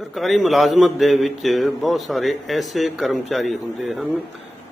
ਸਰਕਾਰੀ ਮੁਲਾਜ਼ਮਤ ਦੇ ਵਿੱਚ ਬਹੁਤ ਸਾਰੇ ਐਸੇ ਕਰਮਚਾਰੀ ਹੁੰਦੇ ਹਨ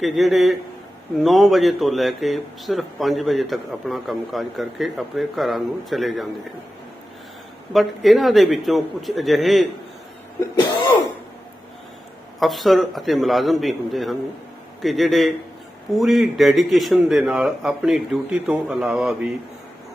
ਕਿ ਜਿਹੜੇ 9 ਵਜੇ ਤੋਂ ਲੈ ਕੇ ਸਿਰਫ 5 ਵਜੇ ਤੱਕ ਆਪਣਾ ਕੰਮਕਾਜ ਕਰਕੇ ਆਪਣੇ ਘਰਾਂ ਨੂੰ ਚਲੇ ਜਾਂਦੇ ਹਨ। ਬਟ ਇਹਨਾਂ ਦੇ ਵਿੱਚੋਂ ਕੁਝ ਅਜਿਹੇ ਅਫਸਰ ਅਤੇ ਮੁਲਾਜ਼ਮ ਵੀ ਹੁੰਦੇ ਹਨ ਕਿ ਜਿਹੜੇ ਪੂਰੀ ਡੈਡੀਕੇਸ਼ਨ ਦੇ ਨਾਲ ਆਪਣੀ ਡਿਊਟੀ ਤੋਂ ਇਲਾਵਾ ਵੀ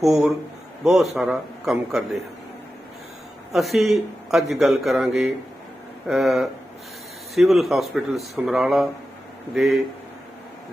ਹੋਰ ਬਹੁਤ ਸਾਰਾ ਕੰਮ ਕਰਦੇ ਹਨ। ਅਸੀਂ ਅੱਜ ਗੱਲ ਕਰਾਂਗੇ ਸਿਵਲ ਹਸਪੀਟਲ ਸਮਰਾਲਾ ਦੇ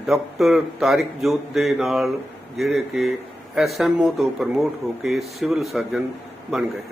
ਡਾਕਟਰ ਤਾਰਿਕ ਜੋਤ ਦੇ ਨਾਲ ਜਿਹੜੇ ਕਿ ਐਸਐਮਓ ਤੋਂ ਪ੍ਰਮੋਟ ਹੋ ਕੇ ਸਿਵਲ ਸਰਜਨ ਬਣ ਗਏ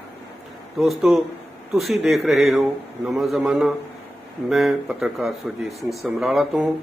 ਦੋਸਤੋ, ਤੁਸੀਂ ਦੇਖ ਰਹੇ ਹੋ ਨਵਾਂ ਜ਼ਮਾਨਾ। ਮੈਂ ਪੱਤਰਕਾਰ ਸੁਰਜੀਤ ਸਿੰਘ ਸਮਰਾਲਾ ਤੋਂ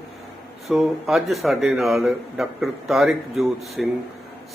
ਸੋ, ਅੱਜ ਸਾਡੇ ਨਾਲ ਡਾਕਟਰ ਤਾਰਿਕ ਜੋਤ ਸਿੰਘ,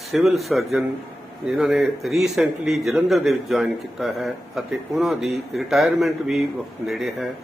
ਸਿਵਲ ਸਰਜਨ ਜਿਨ੍ਹਾਂ ਨੇ ਰੀਸੈਂਟਲੀ ਜਲੰਧਰ ਦੇ ਵਿੱਚ ਜੁਆਇਨ ਕੀਤਾ ਹੈ ਅਤੇ ਉਹਨਾਂ ਦੀ ਰਿਟਾਇਰਮੈਂਟ ਵੀ ਨੇੜੇ ਹੈ।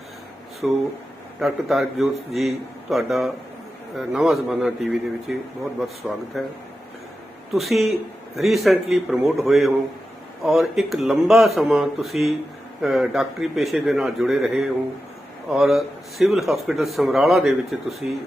ਸੋ ਡਾਕਟਰ ਤਾਰਕਜੋਤ ਜੀ, ਤੁਹਾਡਾ ਨਵਾਂ ਜ਼ਮਾਨਾ ਟੀਵੀ ਦੇ ਵਿੱਚ ਬਹੁਤ ਬਹੁਤ ਸਵਾਗਤ ਹੈ। ਤੁਸੀਂ ਰੀਸੈਂਟਲੀ ਪ੍ਰਮੋਟ ਹੋਏ ਹੋ ਔਰ ਇੱਕ ਲੰਬਾ ਸਮਾਂ ਤੁਸੀਂ ਡਾਕਟਰੀ ਪੇਸ਼ੇ ਦੇ ਨਾਲ ਜੁੜੇ ਰਹੇ ਹੋ ਔਰ ਸਿਵਲ ਹਸਪੀਟਲ ਸਮਰਾਲਾ ਦੇ ਵਿੱਚ ਤੁਸੀਂ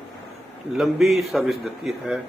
ਲੰਬੀ ਸਰਵਿਸ ਦਿੱਤੀ ਹੈ।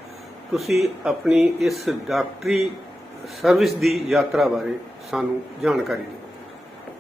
ਤੁਸੀਂ ਆਪਣੀ ਇਸ ਡਾਕਟਰੀ ਸਰਵਿਸ ਦੀ ਯਾਤਰਾ ਬਾਰੇ ਸਾਨੂੰ ਜਾਣਕਾਰੀ ਦਿਓ।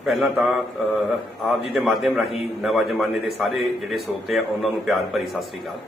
ਪਹਿਲਾਂ ਤਾਂ ਅਹ, ਆਪ ਜੀ ਦੇ ਮਾਧਿਅਮ ਰਾਹੀਂ ਨਵਾਂ ਜ਼ਮਾਨੇ ਦੇ ਸਾਰੇ ਜਿਹੜੇ ਸਰੋਤੇ ਆ ਉਹਨਾਂ ਨੂੰ ਪਿਆਰ ਭਰੀ ਸਤਿ ਸ੍ਰੀ ਅਕਾਲ।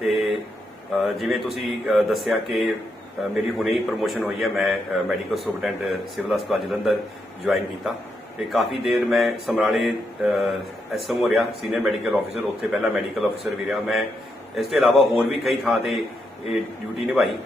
ਤੇ ਅਹ, ਜਿਵੇਂ ਤੁਸੀਂ ਅਹ, ਦੱਸਿਆ ਕਿ ਅਹ, ਮੇਰੀ ਹੁਣੇ ਹੀ ਪ੍ਰਮੋਸ਼ਨ ਹੋਈ ਹੈ ਮੈਂ ਮੈਡੀਕਲ ਸੁਪਰਡੈਂਟ ਸਿਵਲ ਹਸਪਤਾਲ ਜਲੰਧਰ ਜੁਆਇਨ ਕੀਤਾ। ਤੇ ਕਾਫੀ ਦੇਰ ਮੈਂ ਸਮਰਾਲੇ ਐਸਐਮਓ ਰਿਹਾ ਸੀਨੀਅਰ ਮੈਡੀਕਲ ਆਫੀਸਰ ਉੱਥੇ ਪਹਿਲਾਂ ਮੈਡੀਕਲ ਆਫੀਸਰ ਵੀ ਰਿਹਾ। ਮੈਂ ਇਸ ਤੋਂ ਇਲਾਵਾ ਹੋਰ ਵੀ ਕਈ ਥਾਂ ਤੇ ਇਹ ਡਿਊਟੀ ਨਿਭਾਈ।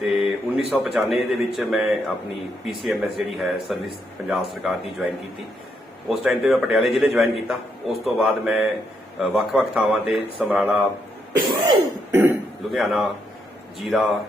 ਤੇ 1995 ਦੇ ਵਿੱਚ ਮੈਂ ਆਪਣੀ ਪੀਸੀਐਮਐਸ ਜਿਹੜੀ ਹੈ ਸਰਵਿਸ ਪੰਜਾਬ ਸਰਕਾਰ ਦੀ ਜੁਆਇਨ ਕੀਤੀ। ਉਸ ਟਾਈਮ ਤੇ ਮੈਂ ਪਟਿਆਲੇ ਜ਼ਿਲ੍ਹੇ ਜੁਆਇਨ ਕੀਤਾ। ਉਸ ਤੋਂ ਬਾਅਦ ਮੈਂ ਵੱਖ-ਵੱਖ ਥਾਵਾਂ ਤੇ ਸਮਰਾਲਾ, ਲੁਧਿਆਣਾ, ਜੀਰਾ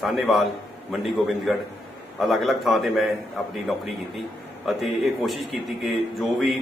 ਸਾਨੇਵਾਲ ਮੰਡੀ ਗੋਬਿੰਦਗੜ੍ਹ, ਅਲੱਗ-ਅਲੱਗ ਥਾਂ ਤੇ ਮੈਂ ਆਪਣੀ ਨੌਕਰੀ ਕੀਤੀ ਅਤੇ ਇਹ ਕੋਸ਼ਿਸ਼ ਕੀਤੀ ਕਿ ਜੋ ਵੀ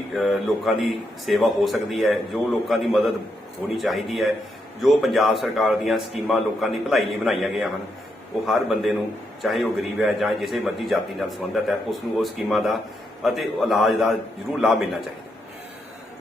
ਲੋਕਾਂ ਦੀ ਸੇਵਾ ਹੋ ਸਕਦੀ ਹੈ, ਜੋ ਲੋਕਾਂ ਦੀ ਮਦਦ ਹੋਣੀ ਚਾਹੀਦੀ ਹੈ, ਜੋ ਪੰਜਾਬ ਸਰਕਾਰ ਦੀਆਂ ਸਕੀਮਾਂ ਲੋਕਾਂ ਦੀ ਭਲਾਈ ਲਈ ਬਣਾਈਆਂ ਗਈਆਂ ਹਨ ਉਹ ਹਰ ਬੰਦੇ ਨੂੰ ਚਾਹੇ ਉਹ ਗਰੀਬ ਹੈ ਜਾਂ ਕਿਸੇ ਮਰਜ਼ੀ ਜਾਤੀ ਨਾਲ ਸੰਬੰਧਿਤ ਹੈ ਉਸ ਨੂੰ ਉਹ ਸਕੀਮਾਂ ਦਾ ਅਤੇ ਇਲਾਜ ਦਾ ਜ਼ਰੂਰ ਲਾਭ ਮਿਲਣਾ ਚਾਹੀਦਾ।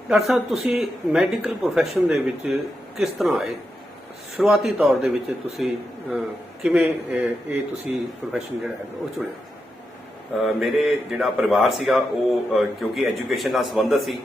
ਡਾਕਟਰ ਸਾਹਿਬ ਤੁਸੀਂ ਮੈਡੀਕਲ ਪ੍ਰੋਫੈਸ਼ਨ ਦੇ ਵਿੱਚ ਕਿਸ ਤਰ੍ਹਾਂ ਆਏ? ਸ਼ੁਰੂਆਤੀ ਤੌਰ ਦੇ ਵਿੱਚ ਤੁਸੀਂ ਕਿਵੇਂ ਇਹ ਤੁਸੀਂ ਪ੍ਰੋਫੈਸ਼ਨ ਜਿਹੜਾ ਹੈ ਉਹ ਚੁਣਿਆ? ਮੇਰੇ ਜਿਹੜਾ ਪਰਿਵਾਰ ਸੀਗਾ ਉਹ ਕਿਉਂਕਿ ਐਜੂਕੇਸ਼ਨ ਨਾਲ ਸੰਬੰਧਿਤ ਸੀ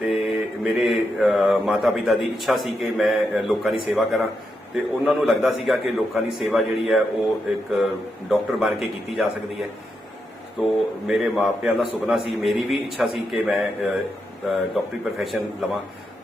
ਤੇ ਮੇਰੇ ਮਾਤਾ ਪਿਤਾ ਦੀ ਇੱਛਾ ਸੀ ਕਿ ਮੈਂ ਲੋਕਾਂ ਦੀ ਸੇਵਾ ਕਰਾਂ। ਤੇ ਉਹਨਾਂ ਨੂੰ ਲੱਗਦਾ ਸੀਗਾ ਕਿ ਲੋਕਾਂ ਦੀ ਸੇਵਾ ਜਿਹੜੀ ਹੈ ਉਹ ਇੱਕ ਡਾਕਟਰ ਬਣ ਕੇ ਕੀਤੀ ਜਾ ਸਕਦੀ ਹੈ। ਤੋ ਮੇਰੇ ਮਾਪਿਆਂ ਦਾ ਸੁਪਨਾ ਸੀ, ਮੇਰੀ ਵੀ ਇੱਛਾ ਸੀ ਕਿ ਮੈਂ ਡਾਕਟਰੀ profession ਲਵਾਂ।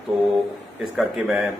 ਤੋ ਇਸ ਕਰਕੇ ਮੈਂ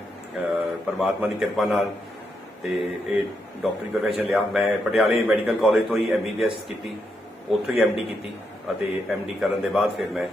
ਪਰਮਾਤਮਾ ਦੀ ਕਿਰਪਾ ਨਾਲ ਤੇ ਇਹ ਡਾਕਟਰੀ profession ਲਿਆ। ਮੈਂ ਪਟਿਆਲੇ ਮੈਡੀਕਲ ਕਾਲਜ ਤੋਂ ਹੀ ਐਮਬੀਬੀਐਸ ਕੀਤੀ, ਉੱਥੋਂ ਹੀ ਐਮਡੀ ਕੀਤੀ ਅਤੇ ਐਮਡੀ ਕਰਨ ਦੇ ਬਾਅਦ ਫਿਰ ਮੈਂ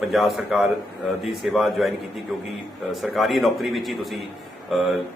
ਪੰਜਾਬ ਸਰਕਾਰ ਦੀ ਸੇਵਾ ਜੁਆਇਨ ਕੀਤੀ ਕਿਉਂਕਿ ਸਰਕਾਰੀ ਨੌਕਰੀ ਵਿੱਚ ਹੀ ਤੁਸੀਂ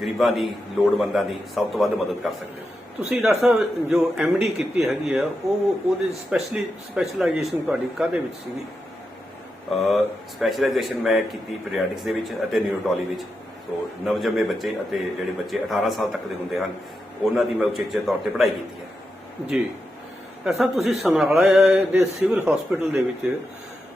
ਗਰੀਬਾਂ ਦੀ ਲੋੜਵੰਦਾਂ ਦੀ ਸਭ ਤੋਂ ਵੱਧ ਮਦਦ ਕਰ ਸਕਦੇ ਹੋ। ਤੁਸੀਂ ਡਾਕਟਰ ਸਾਹਿਬ ਜੋ ਐਮਡੀ ਕੀਤੀ ਹੈਗੀ ਆ ਉਹ ਉਹਦੇ ਸਪੈਸ਼ਲੀ ਸਪੈਸ਼ਲਾਈਜੇਸ਼ਨ ਤੁਹਾਡੀ ਕਾਹਦੇ ਵਿੱਚ ਸੀਗੀ? ਸਪੈਸ਼ਲਾਈਜੇਸ਼ਨ ਮੈਂ ਕੀਤੀ ਪੀਡੀਆਟ੍ਰਿਕਸ ਦੇ ਵਿੱਚ ਅਤੇ ਨਿਊਰੋਟੋਲੀ ਵਿੱਚ। ਸੋ ਨਵਜੰਮੇ ਬੱਚੇ ਅਤੇ ਜਿਹੜੇ ਬੱਚੇ 18 ਸਾਲ ਤੱਕ ਦੇ ਹੁੰਦੇ ਹਨ ਉਹਨਾਂ ਦੀ ਮੈਂ ਉਚੇਚੇ ਤੌਰ ਤੇ ਪੜ੍ਹਾਈ ਕੀਤੀ ਹੈ। ਜੀ। ਡਾਕਟਰ ਸਾਹਿਬ ਤੁਸੀਂ ਸਮਰਾਲਾ ਦੇ ਸਿਵਲ ਹਸਪੀਟਲ ਦੇ ਵਿੱਚ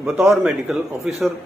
ਬਤੌਰ ਮੈਡੀਕਲ ਆਫੀਸਰ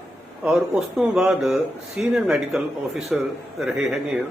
ਔਰ ਉਸ ਤੋਂ ਬਾਅਦ ਸੀਨੀਅਰ ਮੈਡੀਕਲ ਆਫੀਸਰ ਰਹੇ ਹੈਗੇ ਆ।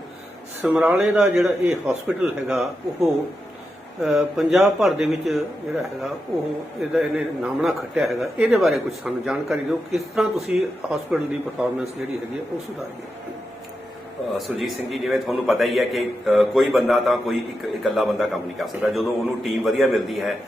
ਸਮਰਾਲੇ ਦਾ ਜਿਹੜਾ ਇਹ ਹਸਪੀਟਲ ਹੈਗਾ, ਉਹ ਪੰਜਾਬ ਭਰ ਦੇ ਵਿੱਚ ਜਿਹੜਾ ਹੈਗਾ, ਉਹ ਇਹਦਾ ਇਹਨੇ ਨਾਮਣਾ ਖੱਟਿਆ ਹੈਗਾ। ਇਹਦੇ ਬਾਰੇ ਕੁਝ ਸਾਨੂੰ ਜਾਣਕਾਰੀ ਦਿਓ। ਕਿਸ ਤਰ੍ਹਾਂ ਤੁਸੀਂ ਹਸਪੀਟਲ ਦੀ ਪਰਫਾਰਮੈਂਸ ਜਿਹੜੀ ਹੈਗੀ ਉਹ ਸੁਧਾਰੀ ਹੈ ਸੁਰਜੀਤ ਸਿੰਘ ਜੀ, ਜਿਵੇਂ ਤੁਹਾਨੂੰ ਪਤਾ ਹੀ ਹੈ ਕਿ ਕੋਈ ਬੰਦਾ ਤਾਂ ਕੋਈ ਇੱਕ ਇਕੱਲਾ ਬੰਦਾ ਕੰਮ ਨਹੀਂ ਕਰ ਸਕਦਾ। ਜਦੋਂ ਉਹਨੂੰ ਟੀਮ ਵਧੀਆ ਮਿਲਦੀ ਹੈ,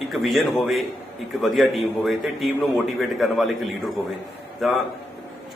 ਇੱਕ ਵਿਜ਼ਨ ਹੋਵੇ, ਇੱਕ ਵਧੀਆ ਟੀਮ ਹੋਵੇ ਤੇ ਟੀਮ ਨੂੰ ਮੋਟੀਵੇਟ ਕਰਨ ਵਾਲਾ ਇੱਕ ਲੀਡਰ ਹੋਵੇ ਤਾਂ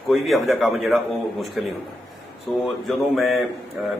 ਕੋਈ ਵੀ ਇਹੋ ਜਿਹਾ ਕੰਮ ਜਿਹੜਾ ਉਹ ਮੁਸ਼ਕਲ ਨਹੀਂ ਹੁੰਦਾ। ਸੋ ਜਦੋਂ ਮੈਂ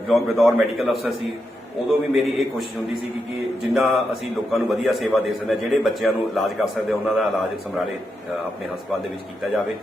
ਬਲੌਗ ਬਦੌਰ ਮੈਡੀਕਲ ਅਫਸਰ ਸੀ ਉਦੋਂ ਵੀ ਮੇਰੀ ਇਹ ਕੋਸ਼ਿਸ਼ ਹੁੰਦੀ ਸੀ ਕਿ- ਜਿੰਨਾ ਅਸੀਂ ਲੋਕਾਂ ਨੂੰ ਵਧੀਆ ਸੇਵਾ ਦੇ ਸਕਦੇ ਹਾਂ ਜਿਹੜੇ ਬੱਚਿਆਂ ਨੂੰ ਇਲਾਜ ਕਰ ਸਕਦੇ ਹਾਂ, ਉਹਨਾਂ ਦਾ ਇਲਾਜ ਸਮਰਾਲੇ ਆਪਣੇ ਹਸਪਤਾਲ ਦੇ ਵਿੱਚ ਕੀਤਾ ਜਾਵੇ।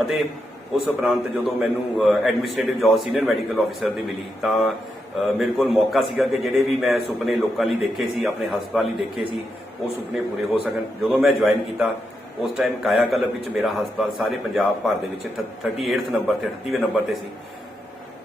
ਅਤੇ ਉਸ ਉਪਰੰਤ ਜਦੋਂ ਮੈਨੂੰ administrative job senior medical officer ਦੀ ਮਿਲੀ ਤਾਂ ਮੇਰੇ ਕੋਲ ਮੌਕਾ ਸੀਗਾ ਕਿ ਜਿਹੜੇ ਵੀ ਮੈਂ ਸੁਪਨੇ ਲੋਕਾਂ ਲਈ ਦੇਖੇ ਸੀ ਆਪਣੇ ਹਸਪਤਾਲ ਲਈ ਦੇਖੇ ਸੀ ਉਹ ਸੁਪਨੇ ਪੂਰੇ ਹੋ ਸਕਣ। ਜਦੋਂ ਮੈਂ ਜੁਆਇਨ ਕੀਤਾ ਉਸ ਟਾਈਮ ਕਾਇਆ ਕਲਪ ਵਿੱਚ ਮੇਰਾ ਹਸਪਤਾਲ ਸਾਰੇ ਪੰਜਾਬ ਭਰ ਦੇ ਵਿੱਚ 38th ਨੰਬਰ ਤੇ 38ਵੇਂ ਨੰਬਰ ਤੇ ਸੀ।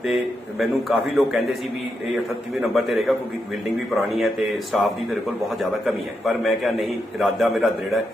ਤੇ ਮੈਨੂੰ ਕਾਫੀ ਲੋਕ ਕਹਿੰਦੇ ਸੀ ਵੀ ਇਹ 38ਵੇਂ ਨੰਬਰ ਤੇ ਰਹੇਗਾ ਕਿਉਂਕਿ ਬਿਲਡਿੰਗ ਵੀ ਪੁਰਾਣੀ ਹੈ ਤੇ ਸਟਾਫ ਦੀ ਮੇਰੇ ਕੋਲ ਬਹੁਤ ਜ਼ਿਆਦਾ ਕਮੀ ਹੈ। ਪਰ ਮੈਂ ਕਿਹਾ, ਨਹੀਂ, ਇਰਾਦਾ ਮੇਰਾ ਦ੍ਰਿੜ ਹੈ।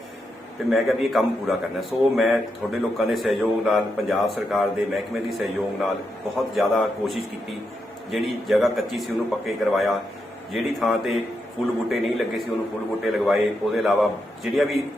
ਤੇ ਮੈਂ ਕਿਹਾ ਵੀ ਇਹ ਕੰਮ ਪੂਰਾ ਕਰਨਾ। ਸੋ ਮੈਂ ਤੁਹਾਡੇ ਲੋਕਾਂ ਦੇ ਸਹਿਯੋਗ ਨਾਲ, ਪੰਜਾਬ ਸਰਕਾਰ ਦੇ ਮਹਿਕਮੇ ਦੀ ਸਹਿਯੋਗ ਨਾਲ ਬਹੁਤ ਜ਼ਿਆਦਾ ਕੋਸ਼ਿਸ਼ ਕੀਤੀ। ਜਿਹੜੀ ਜਗ੍ਹਾ ਕੱਚੀ ਸੀ, ਉਹਨੂੰ ਪੱਕੇ ਕਰਵਾਇਆ। ਜਿਹੜੀ ਥਾਂ ਤੇ ਫੁੱਲ ਬੂਟੇ ਨਹੀਂ ਲੱਗੇ ਸੀ, ਉਹਨੂੰ ਫੁੱਲ ਬੂਟੇ ਲਗਵਾਏ। ਉਹਦੇ ਇਲਾਵਾ ਜਿਹੜੀਆਂ ਵੀ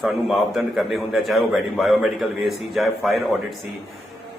ਸਾਨੂੰ ਮਾਪਦੰਡ ਕਰਨੇ ਹੁੰਦੇ ਚਾਹੇ ਉਹ ਬੈਡੀ, ਬਾਇਓਮੈਡੀਕਲ ਵੇ ਸੀ ਚਾਹੇ ਫਾਇਰ ਆਡਿਟ ਸੀ,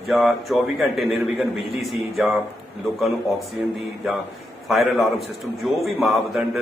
ਜਾਂ 24 ਘੰਟੇ ਨਿਰਵਿਘਨ ਬਿਜਲੀ ਸੀ, ਜਾਂ ਲੋਕਾਂ ਨੂੰ ਆਕਸੀਜਨ ਦੀ, ਜਾਂ ਫਾਇਰ ਅਲਾਰਮ ਸਿਸਟਮ, ਜੋ ਵੀ ਮਾਪਦੰਡ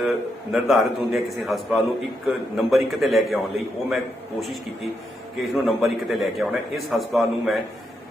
ਨਿਰਧਾਰਿਤ ਹੁੰਦੇ ਆ ਕਿਸੇ ਹਸਪਤਾਲ ਨੂੰ, ਇੱਕ ਨੰਬਰ 1 ਤੇ ਲੈ ਕੇ ਆਉਣ ਲਈ, ਉਹ ਮੈਂ ਕੋਸ਼ਿਸ਼ ਕੀਤੀ ਕਿ ਇਸ ਨੂੰ ਨੰਬਰ 1 ਤੇ ਲੈ ਕੇ ਆਉਣਾ। ਇਸ ਹਸਪਤਾਲ ਨੂੰ ਮੈਂ,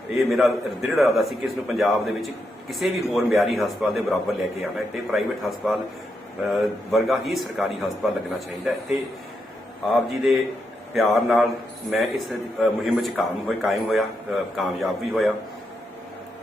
ਇਹ ਮੇਰਾ ਦ੍ਰਿੜ ਇਰਾਦਾ ਸੀ ਕਿ ਇਸ ਨੂੰ ਪੰਜਾਬ ਦੇ ਵਿੱਚ ਕਿਸੇ ਵੀ ਹੋਰ ਮਿਆਰੀ ਹਸਪਤਾਲ ਦੇ ਬਰਾਬਰ ਲੈ ਕੇ ਆਉਣਾ ਹੈ ਤੇ ਪ੍ਰਾਈਵੇਟ ਹਸਪਤਾਲ ਵਰਗਾ ਹੀ ਸਰਕਾਰੀ ਹਸਪਤਾਲ ਲੱਗਣਾ ਚਾਹੀਦਾ ਹੈ ਤੇ ਆਪ ਜੀ ਦੇ ਪਿਆਰ ਨਾਲ ਮੈਂ ਇਸ ਮੁਹਿੰਮ 'ਚ ਕਾਮ ਹੋਏ ਕਾਇਮ ਹੋਇਆ ਕਾਮਯਾਬ ਵੀ ਹੋਇਆ।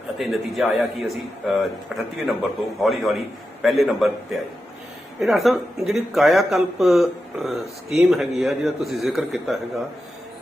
ਅਤੇ ਨਤੀਜਾ ਆਇਆ ਕਿ ਅਸੀਂ ਅ, 38ਵੇਂ ਨੰਬਰ ਤੋਂ ਹੌਲੀ-ਹੌਲੀ ਪਹਿਲੇ ਨੰਬਰ ਤੇ ਆਏ। ਇਹ ਡਾਕਟਰ ਸਾਹਿਬ ਜਿਹੜੀ ਕਾਇਆ ਕਲਪ ਸਕੀਮ ਹੈਗੀ ਆ ਜਿਹਦਾ ਤੁਸੀਂ ਜ਼ਿਕਰ ਕੀਤਾ ਹੈਗਾ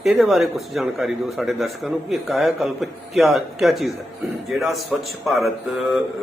ਇਹਦੇ ਬਾਰੇ ਕੁਝ ਜਾਣਕਾਰੀ ਦਿਓ ਸਾਡੇ ਦਰਸ਼ਕਾਂ ਨੂੰ ਕਿ ਇਹ ਕਾਇਆ ਕਲਪ ਕਿਆ ਕਿਆ ਚੀਜ਼ ਹੈ? ਜਿਹੜਾ ਸਵੱਛ ਭਾਰਤ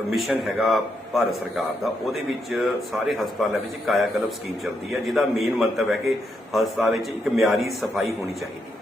ਮਿਸ਼ਨ ਹੈਗਾ ਭਾਰਤ ਸਰਕਾਰ ਦਾ, ਉਹਦੇ ਵਿੱਚ ਸਾਰੇ ਹਸਪਤਾਲਾਂ ਵਿੱਚ ਕਾਇਆ ਕਲਪ ਸਕੀਮ ਚੱਲਦੀ ਹੈ, ਜਿਹਦਾ ਮੇਨ ਮੰਤਵ ਹੈ ਕਿ ਹਸਪਤਾਲ ਵਿੱਚ ਇੱਕ ਮਿਆਰੀ ਸਫ਼ਾਈ ਹੋਣੀ ਚਾਹੀਦੀ ਹੈ।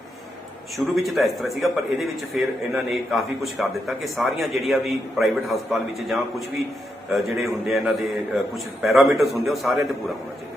ਸ਼ੁਰੂ ਵਿੱਚ ਤਾਂ ਇਸ ਤਰ੍ਹਾਂ ਸੀਗਾ, ਪਰ ਇਹਦੇ ਵਿੱਚ ਫਿਰ ਇਹਨਾਂ ਨੇ ਕਾਫੀ ਕੁਝ ਕਰ ਦਿੱਤਾ ਕਿ ਸਾਰੀਆਂ ਜਿਹੜੀਆਂ ਵੀ ਪ੍ਰਾਈਵੇਟ ਹਸਪਤਾਲ ਵਿੱਚ ਜਾਂ ਕੁਝ ਵੀ ਜਿਹੜੇ ਹੁੰਦੇ ਆ ਇਹਨਾਂ ਦੇ ਕੁਝ ਪੈਰਾਮੀਟਰਸ ਹੁੰਦੇ ਉਹ ਸਾਰਿਆਂ ਤੇ ਪੂਰਾ ਹੋਣਾ ਚਾਹੀਦਾ।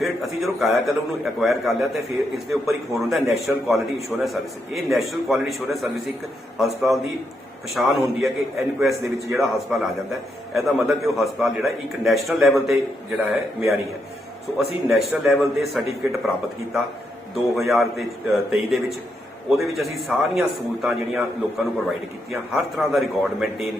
ਫਿਰ ਅਸੀਂ ਜਦੋਂ ਕਾਇਆ ਕਲਮ ਨੂੰ ਐਕਵਾਇਰ ਕਰ ਲਿਆ ਤੇ ਫਿਰ ਇਸ ਦੇ ਉੱਪਰ ਇੱਕ ਹੋਰ ਹੁੰਦਾ ਨੈਸ਼ਨਲ ਕੁਆਲਿਟੀ ਇੰਸ਼ੋਰੈਂਸ ਸਰਵਿਸ ਇਹ ਨੈਸ਼ਨਲ ਕੁਆਲਿਟੀ ਇੰਸ਼ੋਰੈਂਸ ਸਰਵਿਸ ਇੱਕ ਹਸਪਤਾਲ ਦੀ ਪਛਾਣ ਹੁੰਦੀ ਹੈ ਕਿ ਐਨਕੁਐਸ ਦੇ ਵਿੱਚ ਜਿਹੜਾ ਹਸਪਤਾਲ ਆ ਜਾਂਦਾ ਹੈ। ਇਹਦਾ ਮਤਲਬ ਕਿ ਉਹ ਹਸਪਤਾਲ ਜਿਹੜਾ ਇੱਕ ਨੈਸ਼ਨਲ ਲੈਵਲ ਤੇ ਜਿਹੜਾ ਹੈ ਮਿਆਰੀ ਹੈ। ਸੋ ਅਸੀਂ ਨੈਸ਼ਨਲ ਲੈਵਲ ਤੇ ਸਰਟੀਫਿਕੇਟ ਪ੍ਰਾਪਤ ਕੀਤਾ 2023 ਦੇ ਵਿੱਚ। ਉਹਦੇ ਵਿੱਚ ਅਸੀਂ ਸਾਰੀਆਂ ਸਹੂਲਤਾਂ ਜਿਹੜੀਆਂ ਲੋਕਾਂ ਨੂੰ ਪ੍ਰੋਵਾਈਡ ਕੀਤੀਆਂ। ਹਰ ਤਰ੍ਹਾਂ ਦਾ ਰਿਕਾਰਡ ਮੇਨਟੇਨ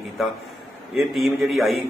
ਕੀਤਾ। ਇਹ ਟੀਮ ਜਿਹੜੀ ਆਈ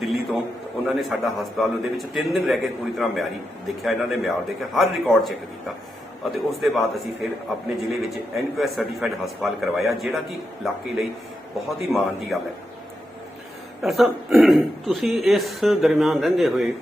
ਦਿੱਲੀ ਤੋਂ ਉਹਨਾਂ ਨੇ ਸਾਡਾ ਹਸਪਤਾਲ ਦੇ ਵਿੱਚ 3 ਦਿਨ ਰਹਿ ਕੇ ਪੂਰੀ ਤਰ੍ਹਾਂ ਮਿਆਰੀ ਦੇਖਿਆ ਇਹਨਾਂ ਨੇ ਮਿਆਰ ਦੇਖਿਆ ਹਰ ਰਿਕਾਰਡ ਚੈੱਕ ਕੀਤਾ। ਅਤੇ ਉਸ ਦੇ ਬਾਅਦ ਅਸੀਂ ਫਿਰ ਆਪਣੇ ਜ਼ਿਲ੍ਹੇ ਵਿੱਚ ਐਨਕੁਐਸ ਸਰਟੀਫਾਈਡ ਹਸਪਤਾਲ ਕਰਵਾਇਆ ਜਿਹੜਾ ਕਿ ਇਲਾਕੇ ਲਈ ਬਹੁਤ ਹੀ ਮਾਣ ਦੀ ਗੱਲ ਹੈ। ਸਾਹਿਬ ਤੁਸੀਂ ਇਸ ਦਰਮਿਆਨ ਰਹਿੰਦੇ ਹੋਏ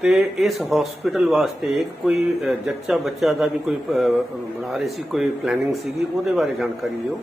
ਤੇ ਇਸ ਹਸਪੀਟਲ ਵਾਸਤੇ ਕੋਈ ਜੱਚਾ ਬੱਚਾ ਦਾ ਵੀ ਕੋਈ ਬਣਾ ਰਹੇ ਸੀ ਕੋਈ ਪਲੈਨਿੰਗ ਸੀਗੀ? ਉਹਦੇ ਬਾਰੇ ਜਾਣਕਾਰੀ ਦਿਓ।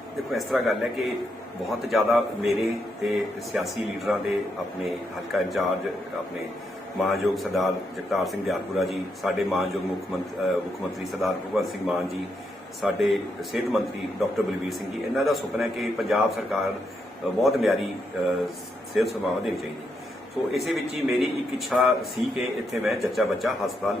ਦੇਖੋ ਇਸ ਤਰ੍ਹਾਂ ਗੱਲ ਹੈ ਕਿ ਬਹੁਤ ਜ਼ਿਆਦਾ ਮੇਰੇ ਤੇ ਸਿਆਸੀ ਲੀਡਰਾਂ ਦੇ ਆਪਣੇ ਹਲਕਾ ਇੰਚਾਰਜ, ਆਪਣੇ ਮਾਨਯੋਗ ਸਰਦਾਰ ਜਗਤਾਰ ਸਿੰਘ ਦਿਆਲਪੁਰਾ ਜੀ, ਸਾਡੇ ਮਾਨਯੋਗ ਮੁੱਖ ਮੰਤ- ਮੁੱਖ ਮੰਤਰੀ ਸਰਦਾਰ ਭਗਵੰਤ ਸਿੰਘ ਮਾਨ ਜੀ, ਸਾਡੇ ਸਿਹਤ ਮੰਤਰੀ ਡਾਕਟਰ ਬਲਵੀਰ ਸਿੰਘ ਜੀ, ਇਹਨਾਂ ਦਾ ਸੁਪਨਾ ਹੈ ਕਿ ਪੰਜਾਬ ਸਰਕਾਰ ਬਹੁਤ ਮਿਆਰੀ ਸਿਹਤ ਸੇਵਾਵਾਂ ਦੇਣੀ ਚਾਹੀਦੀ। ਸੋ ਇਸੇ ਵਿੱਚ ਹੀ ਮੇਰੀ ਇੱਕ ਇੱਛਾ ਸੀ ਕਿ ਇੱਥੇ ਮੈਂ ਜੱਚਾ ਬੱਚਾ ਹਸਪਤਾਲ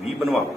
ਵੀ ਬਣਵਾਵਾਂ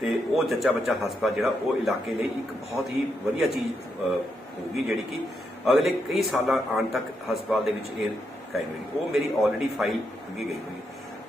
ਤੇ ਉਹ ਜੱਚਾ ਬੱਚਾ ਹਸਪਤਾਲ ਜਿਹੜਾ ਉਹ ਇਲਾਕੇ ਲਈ ਇੱਕ ਬਹੁਤ ਹੀ ਵਧੀਆ ਚੀਜ਼ ਹੋਊਗੀ ਜਿਹੜੀ ਕਿ ਅਗਲੇ ਕਈ ਸਾਲਾਂ ਆਉਣ ਤੱਕ ਹਸਪਤਾਲ ਦੇ ਵਿੱਚ ਇਹ ਕਾਇਮ ਹੋਏਗੀ ਉਹ ਮੇਰੀ ਆਲਰੇਡੀ ਫਾਈਲ ਅੱਗੇ ਗਈ ਹੋਈ ਹੈ।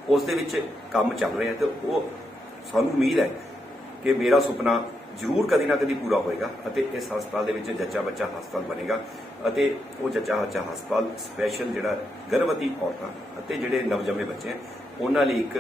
ਉਸ ਦੇ ਵਿੱਚ ਕੰਮ ਚੱਲ ਰਿਹਾ ਤੇ ਉਹ ਸਾਨੂੰ ਉਮੀਦ ਹੈ ਕਿ ਮੇਰਾ ਸੁਪਨਾ ਜ਼ਰੂਰ ਕਦੀ ਨਾ ਕਦੀ ਪੂਰਾ ਹੋਏਗਾ ਅਤੇ ਇਸ ਹਸਪਤਾਲ ਦੇ ਵਿੱਚ ਜੱਚਾ ਬੱਚਾ ਹਸਪਤਾਲ ਬਣੇਗਾ ਅਤੇ ਉਹ ਜੱਚਾ ਬੱਚਾ ਹਸਪਤਾਲ ਸਪੈਸ਼ਲ ਜਿਹੜਾ ਗਰਭਵਤੀ ਔਰਤਾਂ ਅਤੇ ਜਿਹੜੇ ਨਵਜੰਮੇ ਬੱਚੇ ਹੈ ਉਹਨਾਂ ਲਈ ਇੱਕ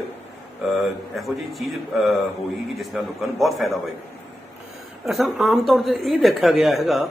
ਇਹੋ ਜਿਹੀ ਚੀਜ਼ ਅਹ, ਕਿ ਜਿਸ ਨਾਲ ਲੋਕਾਂ ਨੂੰ ਬਹੁਤ ਫਾਇਦਾ ਹੋਏਗਾ। ਅਸਾਂ ਆਮ ਤੌਰ ਤੇ ਇਹ ਦੇਖਿਆ ਗਿਆ ਹੈਗਾ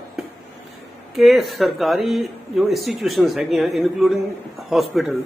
ਕਿ ਸਰਕਾਰੀ ਜੋ ਇੰਸਟੀਟਿਊਸ਼ਨਸ ਹੈਗੀਆਂ ਇਨਕਲੂਡਿੰਗ ਹਸਪੀਟਲ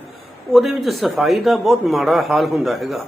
ਉਹਦੇ ਵਿੱਚ ਸਫ਼ਾਈ ਦਾ ਬਹੁਤ ਮਾੜਾ ਹਾਲ ਹੁੰਦਾ ਹੈਗਾ।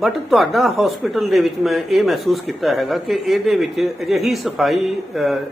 ਬਟ ਤੁਹਾਡਾ ਹਸਪੀਟਲ ਦੇ ਵਿੱਚ ਮੈਂ ਇਹ ਮਹਿਸੂਸ ਕੀਤਾ ਹੈਗਾ ਕਿ ਇਹਦੇ ਵਿੱਚ ਅਜਿਹੀ ਸਫ਼ਾਈ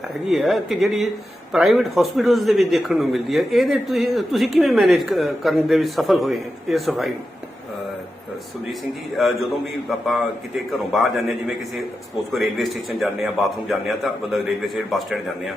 ਹੈਗੀ ਹੈ ਕਿ ਜਿਹੜੀ ਪ੍ਰਾਈਵੇਟ ਹਸਪੀਟਲਸ ਦੇ ਵਿੱਚ ਦੇਖਣ ਨੂੰ ਮਿਲਦੀ ਹੈ। ਇਹਦੇ ਤੁਸੀਂ- ਕਿਵੇਂ ਮੈਨੇਜ ਕਰਨ ਦੇ ਵਿੱਚ ਸਫਲ ਹੋਏ ਇਹ ਸਫ਼ਾਈ ਨੂੰ? ਅਹ ਸੁਰਜੀਤ ਸਿੰਘ ਜੀ ਜਦੋਂ ਵੀ ਆਪਾਂ ਕਿਤੇ ਘਰੋਂ ਬਾਹਰ ਜਾਂਦੇ ਹਾਂ, ਜਿਵੇਂ ਕਿਸੇ ਸਪੋਜ਼ ਕੋ ਰੇਲਵੇ ਸਟੇਸ਼ਨ ਜਾਂਦੇ ਆ ਬਾਥਰੂਮ ਜਾਂਦੇ ਆ ਤਾਂ ਮਤਲਬ ਰੇਲਵੇ ਸਟੇਸ਼ਨ ਬੱਸ ਸਟੈਂਡ ਜਾਂਦੇ ਆ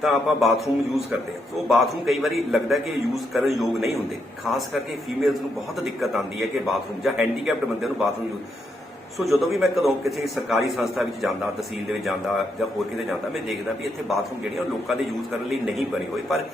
ਤਾਂ ਆਪਾਂ ਬਾਥਰੂਮ ਯੂਜ਼ ਕਰਦੇ ਹਾਂ। ਉਹ ਬਾਥਰੂਮ ਕਈ ਵਾਰੀ ਲੱਗਦਾ ਕਿ ਯੂਜ਼ ਕਰਨ ਯੋਗ ਨਹੀਂ ਹੁੰਦੇ। ਖਾਸ ਕਰਕੇ ਫੀਮੇਲਸ ਨੂੰ ਬਹੁਤ ਦਿੱਕਤ ਆਉਂਦੀ ਹੈ ਕਿ ਬਾਥਰੂਮ ਜਾਂ ਹੈਂਡੀਕੈਪਡ ਬੰਦਿਆਂ ਨੂੰ ਬਾਥਰੂਮ ਯੂਜ਼ ਸੋ ਜਦੋਂ ਵੀ ਮੈਂ ਕਦੋਂ ਕਿਸੇ ਸਰਕਾਰੀ ਸੰਸਥਾ ਵਿੱਚ ਜਾਂਦਾ, ਤਹਿਸੀਲ ਦੇ ਵਿੱਚ ਜਾਂਦਾ ਜਾਂ ਹੋਰ ਕਿਤੇ ਜਾਂਦਾ, ਮੈਂ ਦੇਖਦਾ ਵੀ ਇੱਥੇ ਬਾਥਰੂਮ ਜਿਹੜੇ ਆ ਉਹ ਲੋਕਾਂ ਦੇ ਯੂਜ਼ ਕਰਨ ਲਈ ਨਹੀਂ ਬਣੇ ਹੋਏ ਪਰ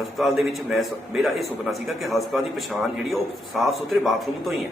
ਹਸਪਤਾਲ ਦੇ ਵਿੱਚ ਮੈਂ ਮੇਰਾ ਇਹ ਸੁਪਨਾ ਸੀਗਾ ਕਿ ਹਸਪਤਾਲ ਦੀ ਪਛਾਣ ਜਿਹੜੀ ਉਹ ਸਾਫ਼ ਸੁਥਰੇ ਬਾਥਰੂਮ ਤੋਂ ਹੀ ਹੈ।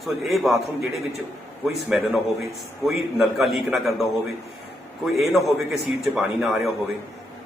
ਸੋ ਇਹ ਬਾਥਰੂਮ ਜਿਹੜੇ ਵਿੱਚ ਕੋਈ ਸਮੈਲ ਨਾ ਹੋਵੇ, ਕੋਈ ਨਲਕਾ ਲੀਕ ਨਾ ਕਰਦਾ ਹੋਵੇ, ਕੋਈ ਇਹ ਨਾ ਹੋਵੇ ਕਿ ਸੀਟ 'ਚ ਪਾਣੀ ਨਾ ਆ ਰਿਹਾ ਹੋਵੇ।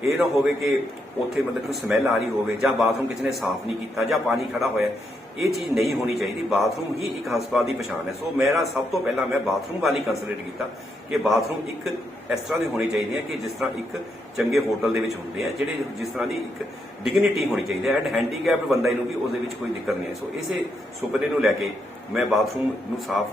ਇਹ ਨਾ ਹੋਵੇ ਕਿ ਉੱਥੇ ਮਤਲਬ ਕੋਈ ਸਮੈਲ ਆ ਰਹੀ ਹੋਵੇ ਜਾਂ ਬਾਥਰੂਮ ਕਿਸੇ ਨੇ ਸਾਫ਼ ਨਹੀਂ ਕੀਤਾ ਜਾਂ ਪਾਣੀ ਖੜਾ ਹੋਇਆ ਇਹ ਚੀਜ਼ ਨਹੀਂ ਹੋਣੀ ਚਾਹੀਦੀ। ਬਾਥਰੂਮ ਹੀ ਇੱਕ ਹਸਪਤਾਲ ਦੀ ਪਛਾਣ ਹੈ। ਸੋ ਮੇਰਾ ਸਭ ਤੋਂ ਪਹਿਲਾਂ ਮੈਂ ਬਾਥਰੂਮ ਵਾਲੀ ਕੰਸੀਡਰ ਕੀਤਾ ਕਿ ਬਾਥਰੂਮ ਇੱਕ ਇਸ ਤਰ੍ਹਾਂ ਦੇ ਹੋਣੇ ਚਾਹੀਦੇ ਆ ਕਿ ਜਿਸ ਤਰ੍ਹਾਂ ਇੱਕ ਚੰਗੇ ਹੋਟਲ ਦੇ ਵਿੱਚ ਹੁੰਦੇ ਆ, ਜਿਹੜੇ ਜਿਸ ਤਰ੍ਹਾਂ ਦੀ ਇੱਕ ਡਿਗਨਿਟੀ ਹੋਣੀ ਚਾਹੀਦੀ ਹੈ। ਐਂਡ ਹੈਂਡੀਕੈਪਡ ਬੰਦੇ ਨੂੰ ਵੀ ਉਸ ਦੇ ਵਿੱਚ ਕੋਈ ਦਿੱਕਤ ਨਹੀਂ ਹੈ। ਸੋ ਇਸੇ ਸੁਪਨੇ ਨੂੰ ਲੈ ਕੇ ਮੈਂ ਬਾਥਰੂਮ ਨੂੰ ਸਾਫ਼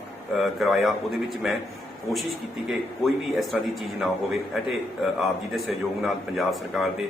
ਕਰਵਾਇਆ ਉਹਦੇ ਵਿੱਚ ਮੈਂ ਕੋਸ਼ਿਸ਼ ਕੀਤੀ ਕਿ ਕੋਈ ਵੀ ਇਸ ਤਰ੍ਹਾਂ ਦੀ ਚੀਜ਼ ਨਾ ਹੋਵੇ ਅਤੇ ਆਪ ਜੀ ਦੇ ਸਹਿਯੋਗ ਨਾਲ ਪੰਜਾਬ ਸਰਕਾਰ ਦੇ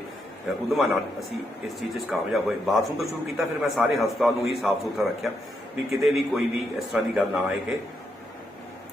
ਉਦਮਾਂ ਨਾਲ ਅਸੀਂ ਇਸ ਚੀਜ਼ 'ਚ ਕਾਮਯਾਬ ਹੋਏ। ਬਾਥਰੂਮ ਤੋਂ ਸ਼ੁਰੂ ਕੀਤਾ, ਫਿਰ ਮੈਂ ਸਾਰੇ ਹਸਪਤਾਲ ਨੂੰ ਹੀ ਸਾਫ਼ ਸੁਥਰਾ ਰੱਖਿਆ ਵੀ ਕਿਤੇ ਵੀ ਕੋਈ ਵੀ ਇਸ ਤਰ੍ਹਾਂ ਦੀ ਗੱਲ ਨਾ ਆਏ ਕਿ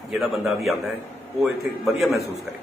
ਜਿਹੜਾ ਬੰਦਾ ਵੀ ਆਉਂਦਾ ਹੈ, ਉਹ ਇੱਥੇ ਵਧੀਆ ਮਹਿਸੂਸ ਕਰੇ।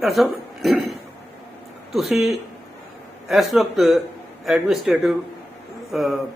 ਡਾਕਟਰ ਸਾਹਿਬ, ਤੁਸੀਂ ਇਸ ਵਕਤ ਐਡਮਿਨਿਸਟ੍ਰੇਟਿਵ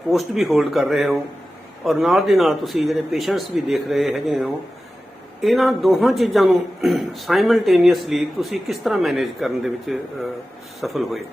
ਪੋਸਟ ਵੀ ਹੋਲਡ ਕਰ ਰਹੇ ਹੋ ਔਰ ਨਾਲ ਦੇ ਨਾਲ ਤੁਸੀਂ ਜਿਹੜੇ ਪੇਸ਼ੈਂਟਸ ਵੀ ਦੇਖ ਰਹੇ ਹੈਗੇ ਹੋ ਇਹਨਾਂ ਦੋਹਾਂ ਚੀਜ਼ਾਂ ਨੂੰ ਸਾਈਮਲਟੇਨੀਅਸਲੀ ਤੁਸੀਂ ਕਿਸ ਤਰ੍ਹਾਂ ਮੈਨੇਜ ਕਰਨ ਦੇ ਵਿੱਚ ਸਫਲ ਹੋਏ?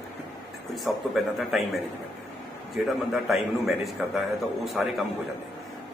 ਕੋਈ ਸਭ ਤੋਂ ਪਹਿਲਾਂ ਤਾਂ ਟਾਈਮ ਮੈਨੇਜਮੈਂਟ ਜਿਹੜਾ ਬੰਦਾ ਟਾਈਮ ਨੂੰ ਮੈਨੇਜ ਕਰਦਾ ਹੈ, ਤਾਂ ਉਹ ਸਾਰੇ ਕੰਮ ਹੋ ਜਾਂਦੇ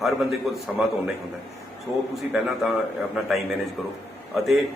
ਹਰ ਬੰਦੇ ਕੋਲ ਸਮਾਂ ਤਾਂ ਉਨਾ ਹੀ ਹੁੰਦਾ ਸੋ ਤੁਸੀਂ ਪਹਿਲਾਂ ਤਾਂ ਆਪਣਾ ਟਾਈਮ ਮੈਨੇਜ ਕਰੋ। ਅਤੇ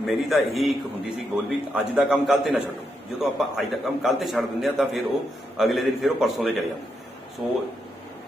ਮੇਰੀ ਤਾਂ ਇਹੀ ਇੱਕ ਹੁੰਦੀ ਸੀ ਗੋਲ ਵੀ ਅੱਜ ਦਾ ਕੰਮ ਕੱਲ ਤੇ ਨਾ ਛੱਡੋ। ਜਦੋਂ ਆਪਾਂ ਅੱਜ ਦਾ ਕੰਮ ਕੱਲ ਤੇ ਛੱਡ ਦਿੰਦੇ ਆ ਤਾਂ ਫਿਰ ਉਹ ਅਗਲੇ ਦਿਨ ਫਿਰ ਉਹ ਪਰਸੋਂ ਦੇ ਚਲੇ ਜਾਂਦਾ ਸੋ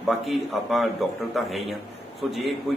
ਬਾਕੀ ਆਪਾਂ ਡਾਕਟਰ ਤਾਂ ਹੈ ਹੀ ਆ ਸੋ ਜੇ ਕੋਈ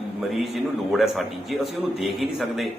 ਮਰੀਜ਼ ਜਿਹਨੂੰ ਲੋੜ ਹੈ ਸਾਡੀ। ਜੇ ਅਸੀਂ ਉਹਨੂੰ ਦੇਖ ਹੀ ਨਹੀਂ ਸਕਦੇ,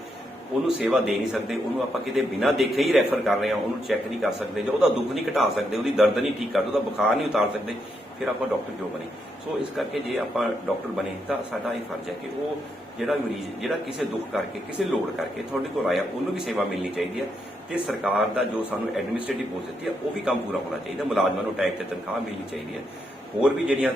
ਉਹਨੂੰ ਸੇਵਾ ਦੇ ਨਹੀਂ ਸਕਦੇ, ਉਹਨੂੰ ਆਪਾਂ ਕਿਤੇ ਬਿਨਾਂ ਦੇਖੇ ਹੀ ਰੈਫਰ ਕਰ ਰਹੇ ਹਾਂ, ਉਹਨੂੰ ਚੈੱਕ ਨਹੀਂ ਕਰ ਸਕਦੇ ਜਾਂ ਉਹਦਾ ਦੁੱਖ ਨਹੀਂ ਘਟਾ ਸਕਦੇ, ਉਹਦੀ ਦਰਦ ਨਹੀਂ ਠੀਕ ਕਰਦੇ, ਉਹਦਾ ਬੁਖਾਰ ਨਹੀਂ ਉਤਾਰ ਸਕਦੇ, ਫਿਰ ਆਪਾਂ ਡਾਕਟਰ ਕਿਉਂ ਬਣੇ? ਸੋ ਇਸ ਕਰਕੇ ਜੇ ਆਪਾਂ ਡਾਕਟਰ ਬਣੇ ਤਾਂ ਸਾਡਾ ਇਹ ਫਰਜ਼ ਹੈ ਕਿ ਉਹ ਜਿਹੜਾ ਮਰੀਜ਼, ਜਿਹੜਾ ਕਿਸੇ ਦੁੱਖ ਕਰਕੇ, ਕਿਸੇ ਲੋੜ ਕਰਕੇ ਤੁਹਾਡੇ ਕੋਲ ਆਇਆ, ਉਹਨੂੰ ਵੀ ਸੇਵਾ ਮਿਲਣੀ ਚਾਹੀਦੀ ਹੈ ਤੇ ਸਰਕਾਰ ਦਾ ਜੋ ਸਾਨੂੰ ਐਡਮਿਨਿਸਟ੍ਰੇਟਿਵ ਪੋਸਟ ਦਿੱਤੀ ਹੈ, ਉਹ ਵੀ ਕੰਮ ਪੂਰਾ ਹੋਣਾ ਚਾਹੀਦਾ, ਮੁਲਾਜ਼ਮਾਂ ਨੂੰ ਟਾਈਮ ਤੇ ਤਨਖਾਹ ਮਿਲਣੀ ਚਾਹੀਦੀ ਹੈ। ਹੋਰ ਵੀ ਜਿਹੜੀਆਂ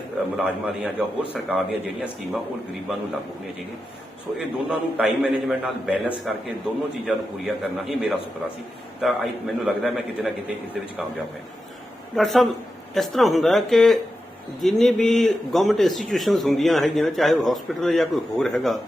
ਮੁਲਾਜ਼ਮਾਂ ਦੀਆਂ ਜਾਂ ਹੋਰ ਸਰਕਾਰ ਦੀਆਂ ਜਿਹੜੀਆਂ ਸਕੀਮਾਂ, ਉਹ ਗਰੀਬਾਂ ਨੂੰ ਲਾਗੂ ਹੋਣੀਆਂ ਚਾਹੀਦੀਆਂ। ਸੋ ਇਹ ਦੋਨਾਂ ਨੂੰ ਟਾਈਮ ਮੈਨੇਜਮੈਂਟ ਨਾਲ ਬੈਲੈਂਸ ਕਰਕੇ ਦੋਨੋਂ ਚੀਜ਼ਾਂ ਨੂੰ ਪੂਰੀਆਂ ਕਰਨਾ ਹੀ ਮੇਰਾ ਸੁਪਨਾ ਸੀ। ਤਾਂ ਆਈ, ਮੈਨੂੰ ਲੱਗਦਾ ਮੈਂ ਕਿਤੇ ਨਾ ਕਿਤੇ ਇਸ ਦੇ ਵਿੱਚ ਕਾਮਯਾਬ ਹੋਇਆ ਡਾਕਟਰ ਸਾਹਿਬ, ਇਸ ਤਰ੍ਹਾਂ ਹੁੰਦਾ ਹੈ ਕਿ ਜਿੰਨੀ ਵੀ ਗਵਰਨਮੈਂਟ ਇੰਸਟੀਟਿਊਸ਼ਨਸ ਹੁੰਦੀਆਂ ਹੈਗੀਆਂ, ਚਾਹੇ ਉਹ ਹਸਪੀਟਲ ਜਾਂ ਕੋਈ ਹੋਰ ਹੈਗਾ,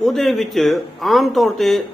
ਉਹਦੇ ਵਿੱਚ ਆਮ ਤੌਰ ਤੇ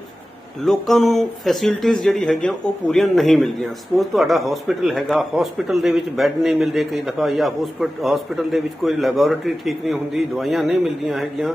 ਲੋਕਾਂ ਨੂੰ ਫੈਸਿਲਿਟੀਆਂ ਜਿਹੜੀ ਹੈਗੀਆਂ ਉਹ ਪੂਰੀਆਂ ਨਹੀਂ ਮਿਲਦੀਆਂ। ਸਪੋਜ਼ ਤੁਹਾਡਾ ਹਸਪੀਟਲ ਹੈਗਾ ਹਸਪੀਟਲ ਦੇ ਵਿੱਚ ਬੈੱਡ ਨਹੀਂ ਮਿਲਦੇ ਕਈ ਦਫਾ ਜਾਂ ਹਸਪੀਟਲ ਦੇ ਵਿੱਚ ਕੋਈ ਲੈਬੋਰੇਟਰੀ ਠੀਕ ਨਹੀਂ ਹੁੰਦੀ, ਦਵਾਈਆਂ ਨਹੀਂ ਮਿਲਦੀਆਂ ਹੈਗੀਆਂ।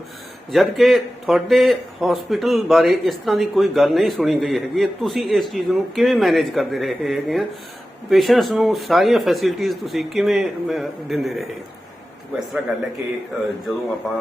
ਜਦ ਕਿ ਤੁਹਾਡੇ ਹਸਪੀਟਲ ਬਾਰੇ ਇਸ ਤਰ੍ਹਾਂ ਦੀ ਕੋਈ ਗੱਲ ਨਹੀਂ ਸੁਣੀ ਗਈ ਹੈਗੀ, ਤੁਸੀਂ ਇਸ ਚੀਜ਼ ਨੂੰ ਕਿਵੇਂ ਮੈਨੇਜ ਕਰਦੇ ਰਹੇ ਹੈਗੇ ਪੇਸ਼ੈਂਟਸ ਨੂੰ ਸਾਰੀਆਂ ਫੈਸਿਲਿਟੀਆਂ ਤੁਸੀਂ ਕਿਵੇਂ ਦਿੰਦੇ ਰਹੇ ਦੇਖੋ, ਇਸ ਤਰ੍ਹਾਂ ਗੱਲ ਹੈ ਕਿ ਜਦੋਂ ਆਪਾਂ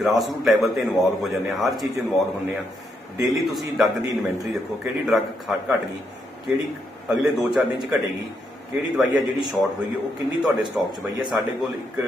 ਗ੍ਰਾਸ ਰੂਟ ਲੈਵਲ ਤੇ ਇਨਵੋਲਵ ਹੋ ਜਾਂਦੇ ਆ ਹਰ ਚੀਜ਼ 'ਚ ਇਨਵੋਲਵ ਹੁੰਦੇ ਆ ਡੇਲੀ ਤੁਸੀਂ ਡਰੱਗ ਦੀ ਇਨਵੈਂਟਰੀ ਦੇਖੋ, ਕਿਹੜੀ ਡਰੱਗ ਘਟ ਗਈ, ਕਿਹੜੀ ਅਗਲੇ 2-4 ਦਿਨ 'ਚ ਘਟੇਗੀ, ਕਿਹੜੀ ਦਵਾਈ ਹੈ ਜਿਹੜੀ ਸ਼ਾਰਟ ਹੋਏਗੀ ਉਹ ਕਿੰਨੀ ਤੁਹਾਡੇ ਸਟਾਕ 'ਚ ਪਈ ਹੈ ਸਾਡੇ ਕੋਲ ਇੱਕ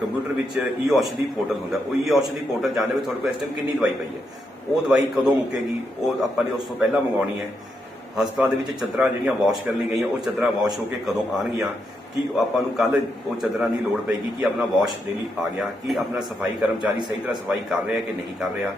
ਕੰਪਿਊਟਰ ਵਿੱਚ ਈ ਔਸ਼ਧੀ ਪੋਰਟਲ ਹੁੰਦਾ। ਉਹ ਈ ਔਸ਼ਧੀ ਪੋਰਟਲ ਜਾਣਦੇ ਵੀ ਤੁਹਾਡੇ ਕੋਲ ਇਸ ਟਾਈਮ ਕਿੰਨੀ ਦਵਾਈ ਪਈ ਹੈ ਉਹ ਦਵਾਈ ਕਦੋਂ ਮੁੱਕੇਗੀ? ਉਹ ਆਪਾਂ ਨੇ ਉਸ ਤੋਂ ਪਹਿਲਾਂ ਮੰਗਵਾਉਣੀ ਹੈ। ਹਸਪਤਾਲ ਦੇ ਵਿੱਚ ਚੱਦਰਾਂ ਜਿਹੜੀਆਂ ਵਾਸ਼ ਕਰਨ ਲਈ ਗਈਆਂ, ਉਹ ਚੱਦਰਾਂ ਵਾਸ਼ ਹੋ ਕੇ ਕਦੋਂ ਆਣਗੀਆਂ ਕਿ ਆਪਾਂ ਨੂੰ ਕੱਲ ਉਹ ਚੱਦਰਾਂ ਦੀ ਲੋੜ ਪਏਗੀ ਕਿ ਆਪਣਾ ਵਾਸ਼ ਡੇਲੀ ਆ ਗਿਆ? ਕਿ ਆਪਣਾ ਸਫ਼ਾਈ ਕਰਮਚਾਰੀ ਸਹੀ ਤਰ੍ਹਾਂ ਸਫ਼ਾਈ ਕਰ ਰਿਹਾ ਕਿ ਨਹੀਂ ਕਰ ਰਿਹਾ?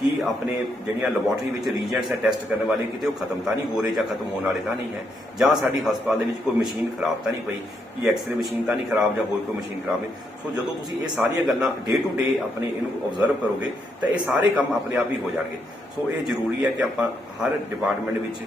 ਕਿ ਆਪਣੇ ਜਿਹੜੀਆਂ ਲੈਬੋਰਟਰੀ ਵਿੱਚ ਰੀਜੈਂਟਸ ਹੈ ਟੈਸਟ ਕਰਨ ਵਾਲੇ ਕਿਤੇ ਉਹ ਖਤਮ ਤਾਂ ਨਹੀਂ ਹੋ ਰਹੇ ਜਾਂ ਖਤਮ ਹੋਣ ਵਾਲੇ ਤਾਂ ਨਹੀਂ ਹੈ, ਜਾਂ ਸਾਡੀ ਹਸਪਤਾਲ ਦੇ ਵਿੱਚ ਕੋਈ ਮਸ਼ੀਨ ਖਰਾਬ ਤਾਂ ਨਹੀਂ ਪਈ ਕਿ ਐਕਸ-ਰੇ ਮਸ਼ੀਨ ਤਾਂ ਨਹੀਂ ਖਰਾਬ ਜਾਂ ਹੋਰ ਕੋਈ ਮਸ਼ੀਨ ਖਰਾਬ ਹੈ। ਸੋ ਜਦੋਂ ਤੁਸੀਂ ਇਹ ਸਾਰੀਆਂ ਗੱਲਾਂ ਡੇ ਟੂ ਡੇ ਆਪਣੇ ਇਹਨੂੰ ਆਬਜ਼ਰਵ ਕਰੋਗੇ, ਤਾਂ ਇਹ ਸਾਰੇ ਕੰਮ ਆਪਣੇ ਆਪ ਹੀ ਹੋ ਜਾਣਗੇ। ਸੋ ਇਹ ਜ਼ਰੂਰੀ ਹੈ ਕਿ ਆਪਾਂ ਹਰ ਡਿਪਾਰਟਮੈਂਟ ਵਿੱਚ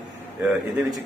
ਇਹਦੇ ਵਿੱਚ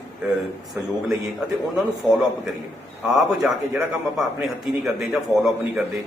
ਸਹਿਯੋਗ ਲਈਏ ਅਤੇ ਉਹਨਾਂ ਨੂੰ ਫਾਲੋ ਅਪ ਕਰੀਏ। ਆਪ ਜਾ ਕੇ ਜਿਹੜਾ ਕੰਮ ਆਪਾਂ ਆਪਣੇ ਹੱਥੀ ਨਹੀਂ ਕਰਦੇ ਜਾਂ ਫਾਲੋ ਅਪ ਨਹੀਂ ਕਰਦੇ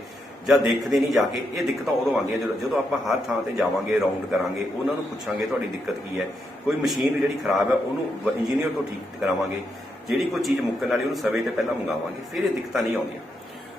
ਜਾਂ ਦੇਖਦੇ ਨਹੀਂ ਜਾ ਕੇ, ਇਹ ਦਿੱਕਤਾਂ ਉਦੋਂ ਆਉਂਦੀਆਂ ਜਦੋਂ ਜਦੋਂ ਆਪਾਂ ਹਰ ਥਾਂ ਤੇ ਜਾਵਾਂਗੇ ਰਾਉਂਡ ਕਰਾਂਗੇ, ਉਹਨਾਂ ਨੂੰ ਪੁੱਛਾਂਗੇ ਤੁਹਾਡੀ ਦਿੱਕਤ ਕੀ ਹੈ। ਕੋਈ ਮਸ਼ੀਨ ਜਿਹੜੀ ਖਰਾਬ ਹੈ, ਉਹਨੂੰ ਇੰਜੀਨੀਅਰ ਤੋਂ ਠੀਕ ਕਰਾਵਾਂਗੇ। ਜਿਹੜੀ ਕੋਈ ਚੀਜ਼ ਮੁੱਕਣ ਵਾਲੀ, ਉਹਨੂੰ ਸਵੇ ਤੇ ਪਹਿਲਾਂ ਮੰਗਾਵਾਂਗੇ, ਫਿਰ ਇਹ ਦਿੱਕਤਾਂ ਨਹੀਂ ਆਉਂਦੀਆਂ।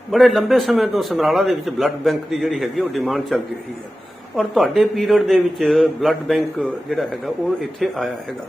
ਬੜੇ ਲੰਬੇ ਸਮੇਂ ਤੋਂ ਸਮਰਾਲਾ ਦੇ ਵਿੱਚ ਬਲੱਡ ਬੈਂਕ ਦੀ ਜਿਹੜੀ ਹੈਗੀ, ਉਹ ਡਿਮਾਂਡ ਚੱਲਦੀ ਰਹੀ ਹੈ। ਔਰ ਤੁਹਾਡੇ ਪੀਰੀਅਡ ਦੇ ਵਿੱਚ ਬਲੱਡ ਬੈਂਕ ਜਿਹੜਾ ਹੈਗਾ, ਉਹ ਇੱਥੇ ਆਇਆ ਹੈਗਾ।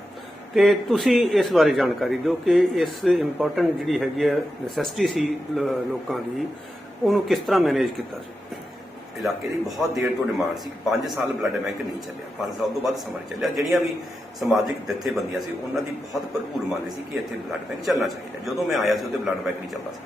ਤੇ ਤੁਸੀਂ ਇਸ ਬਾਰੇ ਜਾਣਕਾਰੀ ਦਿਓ ਕਿ ਇਸ ਇੰਪੋਰਟੈਂਟ ਜਿਹੜੀ ਹੈਗੀ ਹੈ ਨੈਸੈਸਿਟੀ ਸੀ ਲੋਕਾਂ ਦੀ ਉਹਨੂੰ ਕਿਸ ਤਰ੍ਹਾਂ ਮੈਨੇਜ ਕੀਤਾ ਸੀ? ਇਲਾਕੇ ਦੀ ਬਹੁਤ ਦੇਰ ਤੋਂ ਡਿਮਾਂਡ ਸੀ 5 ਸਾਲ ਬਲੱਡ ਬੈਂਕ ਨਹੀਂ ਚੱਲਿਆ। 5 ਸਾਲ ਤੋਂ ਬਾਅਦ ਸਮਾਂ ਨਹੀਂ ਚੱਲਿਆ। ਜਿਹੜੀਆਂ ਵੀ ਸਮਾਜਿਕ ਜਥੇਬੰਦੀਆਂ ਸੀ, ਉਹਨਾਂ ਦੀ ਬਹੁਤ ਭਰਪੂਰ ਮੰਗ ਸੀ ਕਿ ਇੱਥੇ ਬਲੱਡ ਬੈਂਕ ਚੱਲਣਾ ਚਾਹੀਦਾ। ਜਦੋਂ ਮੈਂ ਆਇਆ ਸੀ ਉਹਦੇ ਬਲੱਡ ਬੈਂਕ ਨਹੀਂ ਚੱਲਦਾ ਸੀ।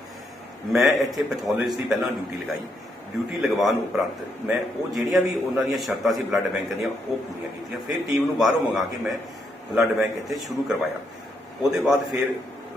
ਮੈਂ ਇੱਥੇ ਪੈਥੋਲੋਜਿਸਟ ਦੀ ਪਹਿਲਾਂ ਡਿਊਟੀ ਲਗਾਈ। ਡਿਊਟੀ ਲਗਵਾਉਣ ਉਪਰੰਤ ਮੈਂ ਉਹ ਜਿਹੜੀਆਂ ਵੀ ਉਹਨਾਂ ਦੀਆਂ ਸ਼ਰਤਾਂ ਸੀ ਬਲੱਡ ਬੈਂਕ ਦੀਆਂ, ਉਹ ਪੂਰੀਆਂ ਕੀਤੀਆਂ। ਫਿਰ ਟੀਮ ਨੂੰ ਬਾਹਰੋਂ ਮੰਗਾ ਕੇ ਮੈਂ ਬਲੱਡ ਬੈਂਕ ਇੱਥੇ ਸ਼ੁਰੂ ਕਰਵਾਇਆ। ਉਹਦੇ ਬਾਅਦ ਫਿਰ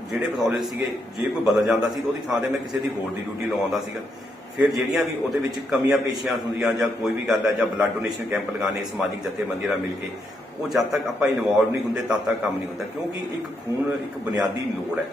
ਜਿਹੜੇ ਪੈਥੋਲੋਜੀ ਸੀਗੇ, ਜੇ ਕੋਈ ਬਦਲ ਜਾਂਦਾ ਸੀ ਉਹਦੀ ਥਾਂ ਤੇ ਮੈਂ ਕਿਸੇ ਦੀ ਹੋਰ ਦੀ ਡਿਊਟੀ ਲਵਾਉਂਦਾ ਸੀਗਾ। ਫਿਰ ਜਿਹੜੀਆਂ ਵੀ ਉਹਦੇ ਵਿੱਚ ਕਮੀਆਂ ਪੇਸ਼ੀਆਂ ਹੁੰਦੀਆਂ ਜਾਂ ਕੋਈ ਵੀ ਗੱਲ ਹੈ ਜਾਂ ਬਲੱਡ ਡੋਨੇਸ਼ਨ ਕੈਂਪ ਲਗਾਣੇ ਸਮਾਜਿਕ ਜਥੇਬੰਦੀਆਂ ਨਾਲ ਮਿਲ ਕੇ, ਉਹ ਜਦ ਤੱਕ ਆਪਾਂ ਇਨਵੋਲਵ ਨਹੀਂ ਹੁੰਦੇ, ਤਦ ਤੱਕ ਕੰਮ ਨਹੀਂ ਹੁੰਦਾ। ਕਿਉਂਕਿ ਇੱਕ ਖੂਨ ਇੱਕ ਬੁਨਿਆਦੀ ਲੋੜ ਹੈ।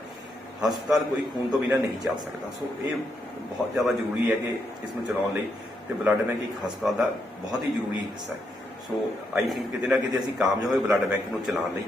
ਹਸਪਤਾਲ ਕੋਈ ਖੂਨ ਤੋਂ ਬਿਨਾਂ ਨਹੀਂ ਚੱਲ ਸਕਦਾ। ਸੋ ਇਹ ਬਹੁਤ ਜ਼ਿਆਦਾ ਜ਼ਰੂਰੀ ਹੈ ਕਿ ਇਸ ਨੂੰ ਚਲਾਉਣ ਲਈ ਤੇ ਬਲੱਡ ਬੈਂਕ ਇੱਕ ਹਸਪਤਾਲ ਦਾ ਬਹੁਤ ਹੀ ਜ਼ਰੂਰੀ ਹਿੱਸਾ ਹੈ। ਸੋ ਆਈ ਥਿੰਕ ਕਿਤੇ ਨਾ ਕਿਤੇ ਅਸੀਂ ਕਾਮਯਾਬ ਹੋਏ ਬਲੱਡ ਬੈਂਕ ਨੂੰ ਚਲਾਉਣ ਲਈ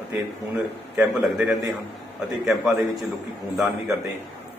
ਅਤੇ ਹੁਣ ਕੈਂਪ ਲੱਗਦੇ ਰਹਿੰਦੇ ਹਨ। ਅਤੇ ਕੈਂਪਾਂ ਦੇ ਵਿੱਚ ਲੋਕੀ ਖੂਨਦਾਨ ਵੀ ਕਰਦੇ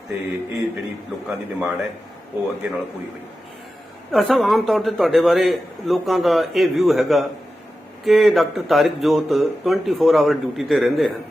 ਤੇ ਇਹ ਜਿਹੜੀ ਲੋਕਾਂ ਦੀ ਡਿਮਾਂਡ ਹੈ ਉਹ ਅੱਗੇ ਨਾਲੋਂ ਪੂਰੀ ਹੋਈ। ਸਾਹਿਬ ਆਮ ਤੌਰ ਤੇ ਤੁਹਾਡੇ ਬਾਰੇ ਲੋਕਾਂ ਦਾ ਇਹ ਵਿਊ ਹੈਗਾ ਕਿ ਡਾਕਟਰ ਤਾਰਿਕ ਜੋਤ 24 ਆਵਰ ਡਿਊਟੀ ਤੇ ਰਹਿੰਦੇ ਹਨ।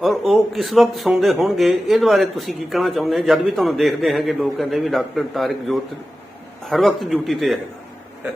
ਔਰ ਉਹ ਕਿਸ ਵਕਤ ਸੌਂਦੇ ਹੋਣਗੇ ਇਹਦੇ ਬਾਰੇ ਤੁਸੀਂ ਕੀ ਕਹਿਣਾ ਚਾਹੁੰਦੇ ਹੋ? ਜਦ ਵੀ ਤੁਹਾਨੂੰ ਦੇਖਦੇ ਹੈਗੇ ਲੋਕ ਕਹਿੰਦੇ ਵੀ ਡਾਕਟਰ ਤਾਰਿਕ ਜੋਤ ਹਰ ਵਕਤ ਡਿਊਟੀ ਤੇ ਹੈਗਾ।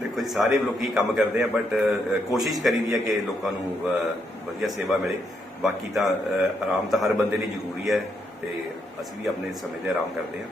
ਦੇਖੋ ਜੀ ਸਾਰੇ ਲੋਕੀ ਕੰਮ ਕਰਦੇ ਆ ਬਟ ਕੋਸ਼ਿਸ਼ ਕਰੀਦੀ ਹੈ ਕਿ ਲੋਕਾਂ ਨੂੰ ਵਧੀਆ ਸੇਵਾ ਮਿਲੇ। ਬਾਕੀ ਤਾਂ ਆਰਾਮ ਤਾਂ ਹਰ ਬੰਦੇ ਲਈ ਜ਼ਰੂਰੀ ਹੈ ਤੇ ਅਸੀਂ ਵੀ ਆਪਣੇ ਸਮੇਂ ਤੇ ਆਰਾਮ ਕਰਦੇ ਹਾਂ।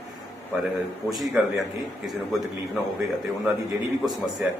ਪਰ ਕੋਸ਼ਿਸ਼ ਕਰਦੇ ਹਾਂ ਕਿ ਕਿਸੇ ਨੂੰ ਕੋਈ ਤਕਲੀਫ ਨਾ ਹੋਵੇ ਅਤੇ ਉਹਨਾਂ ਦੀ ਜਿਹੜੀ ਵੀ ਕੋਈ ਸਮੱਸਿਆ ਹੈ,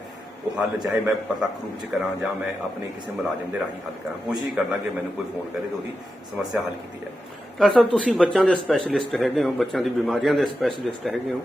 ਉਹ ਹੱਲ ਚਾਹੇ ਮੈਂ ਪ੍ਰਤੱਖ ਰੂਪ ਚ ਕਰਾਂ ਜਾਂ ਮੈਂ ਆਪਣੇ ਕਿਸੇ ਮੁਲਾਜ਼ਮ ਦੇ ਰਾਹੀਂ ਹੱਲ ਕਰਾਂ। ਕੋਸ਼ਿਸ਼ ਕਰਨਾ ਕਿ ਮੈਨੂੰ ਕੋਈ ਫੋਨ ਕਰੇ ਤੇ ਉਹਦੀ ਸਮੱਸਿਆ ਹੱਲ ਕੀਤੀ ਜਾਵੇ। ਡਾਕਟਰ ਸਾਹਿਬ, ਤੁਸੀਂ ਬੱਚਿਆਂ ਦੇ ਸਪੈਸ਼ਲਿਸਟ ਹੈਗੇ ਹੋ, ਬੱਚਿਆਂ ਦੀ ਬਿਮਾਰੀਆਂ ਦੇ ਸਪੈਸ਼ਲਿਸਟ ਹੈਗੇ ਹੋ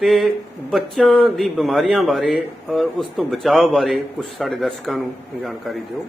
ਤੇ ਬੱਚਿਆਂ ਦੀ ਬਿਮਾਰੀਆਂ ਬਾਰੇ ਔਰ ਉਸ ਤੋਂ ਬਚਾਅ ਬਾਰੇ ਕੁਝ ਸਾਡੇ ਦਰਸ਼ਕਾਂ ਨੂੰ ਜਾਣਕਾਰੀ ਦਿਓ।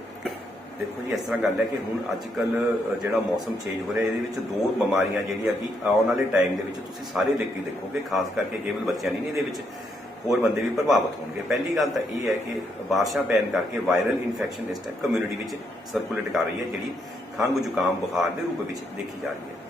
ਦੇਖੋ ਜੀ, ਇਸ ਤਰ੍ਹਾਂ ਗੱਲ ਹੈ ਕਿ ਹੁਣ ਅੱਜ ਕੱਲ ਜਿਹੜਾ ਮੌਸਮ ਚੇਂਜ ਹੋ ਰਿਹਾ, ਇਹਦੇ ਵਿੱਚ ਦੋ ਬਿਮਾਰੀਆਂ ਜਿਹੜੀਆਂ ਕਿ ਆਉਣ ਵਾਲੇ ਟਾਈਮ ਦੇ ਵਿੱਚ ਤੁਸੀਂ ਸਾਰੇ ਦੇਖ ਕੇ ਦੇਖੋਗੇ, ਖਾਸ ਕਰਕੇ ਕੇਵਲ ਬੱਚਿਆਂ ਨਹੀਂ, ਇਹਦੇ ਵਿੱਚ ਹੋਰ ਬੰਦੇ ਵੀ ਪ੍ਰਭਾਵਿਤ ਹੋਣਗੇ। ਪਹਿਲੀ ਗੱਲ ਤਾਂ ਇਹ ਹੈ ਕਿ ਬਾਰਿਸ਼ਾਂ ਪੈਣ ਕਰਕੇ ਵਾਇਰਲ ਇਨਫੈਕਸ਼ਨ ਇਸ ਟਾਈਮ ਕਮਿਊਨਿਟੀ ਵਿੱਚ ਸਰਕੂਲੇਟ ਕਰ ਰਹੀ ਹੈ, ਜਿਹੜੀ ਖੰਘ ਜ਼ੁਕਾਮ ਬੁਖਾਰ ਦੇ ਰੂਪ ਵਿੱਚ ਦੇਖੀ ਜਾ ਰਹੀ ਹੈ।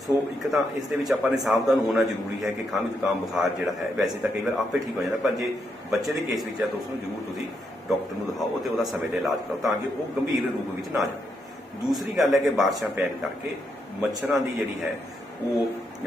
ਸੋ ਇੱਕ ਤਾਂ ਇਸ ਦੇ ਵਿੱਚ ਆਪਾਂ ਨੇ ਸਾਵਧਾਨ ਹੋਣਾ ਜ਼ਰੂਰੀ ਹੈ ਕਿ ਖੰਘ ਜ਼ੁਕਾਮ ਬੁਖਾਰ ਜਿਹੜਾ ਹੈ, ਵੈਸੇ ਤਾਂ ਕਈ ਵਾਰ ਆਪੇ ਠੀਕ ਹੋ ਜਾਂਦਾ, ਪਰ ਜੇ ਬੱਚੇ ਦੇ ਕੇਸ ਵਿੱਚ ਹੈ ਤਾਂ ਉਸ ਨੂੰ ਜ਼ਰੂਰ ਤੁਸੀਂ ਡਾਕਟਰ ਨੂੰ ਦਿਖਾਓ ਤੇ ਉਹਦਾ ਸਮੇਂ ਤੇ ਇਲਾਜ ਕਰੋ ਤਾਂ ਕਿ ਉਹ ਗੰਭੀਰ ਰੂਪ ਵਿੱਚ ਨਾ ਜਾਵੇ ਦੂਸਰੀ ਗੱਲ ਹੈ ਕਿ ਬਾਰਿਸ਼ਾਂ ਪੈਣ ਕਰਕੇ ਮੱਛਰਾਂ ਦੀ ਜਿਹੜੀ ਹੈ, ਉਹ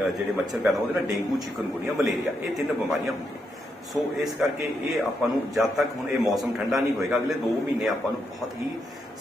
ਜਿਹੜੇ ਮੱਛਰ ਪੈਦਾ ਹੁੰਦੇ ਨਾ, ਡੇਂਗੂ ਚਿਕਨਗੁਨੀਆ ਮਲੇਰੀਆ, ਇਹ ਤਿੰਨ ਬਿਮਾਰੀਆਂ ਹੁੰਦੀਆਂ। ਸੋ ਇਸ ਕਰਕੇ ਇਹ ਆਪਾਂ ਨੂੰ ਜਦ ਤੱਕ ਹੁਣ ਇਹ ਮੌਸਮ ਠੰਡਾ ਨਹੀਂ ਹੋਏਗਾ, ਅਗਲੇ 2 ਮਹੀਨੇ ਆਪਾਂ ਨੂੰ ਬਹੁਤ ਹੀ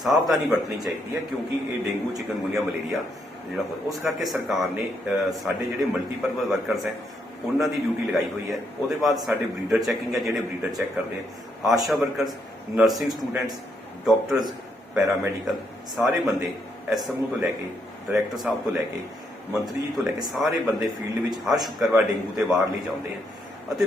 ਸਾਵਧਾਨੀ ਵਰਤਣੀ ਚਾਹੀਦੀ ਹੈ ਕਿਉਂਕਿ ਇਹ ਡੇਂਗੂ ਚਿਕਨਗੁਨੀਆ ਮਲੇਰੀਆ ਜਿਹੜਾ ਉਸ ਕਰਕੇ ਸਰਕਾਰ ਨੇ ਸਾਡੇ ਜਿਹੜੇ ਮਲਟੀਪਰਪਸ ਵਰਕਰਸ ਹੈ, ਉਹਨਾਂ ਦੀ ਡਿਊਟੀ ਲਗਾਈ ਹੋਈ ਹੈ। ਉਹਦੇ ਬਾਅਦ ਸਾਡੇ ਬਰੀਡਰ ਚੈਕਿੰਗ ਹੈ, ਜਿਹੜੇ ਬਰੀਡਰ ਚੈੱਕ ਕਰਦੇ ਆ ASHA workers nursing students doctors paramedical ਸਾਰੇ ਬੰਦੇ ਐਸਐਮਓ ਤੋਂ ਲੈ ਕੇ ਡਾਇਰੈਕਟਰ ਸਾਹਿਬ ਤੋਂ ਲੈ ਕੇ, ਮੰਤਰੀ ਜੀ ਤੋਂ ਲੈ ਕੇ ਸਾਰੇ ਬੰਦੇ ਫੀਲਡ ਵਿੱਚ ਹਰ ਸ਼ੁੱਕਰਵਾਰ ਡੇਂਗੂ ਤੇ ਵਾਰ ਲਈ ਜਾਂਦੇ ਆ ਅਤੇ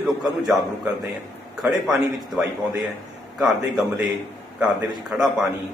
ਲੋਕਾਂ ਨੂੰ ਜਾਗਰੂਕ ਕਰਦੇ ਆ ਖੜੇ ਪਾਣੀ ਵਿੱਚ ਦਵਾਈ ਪਾਉਂਦੇ ਆ ਘਰ ਦੇ ਗਮਲੇ, ਘਰ ਦੇ ਵਿੱਚ ਖੜਾ ਪਾਣੀ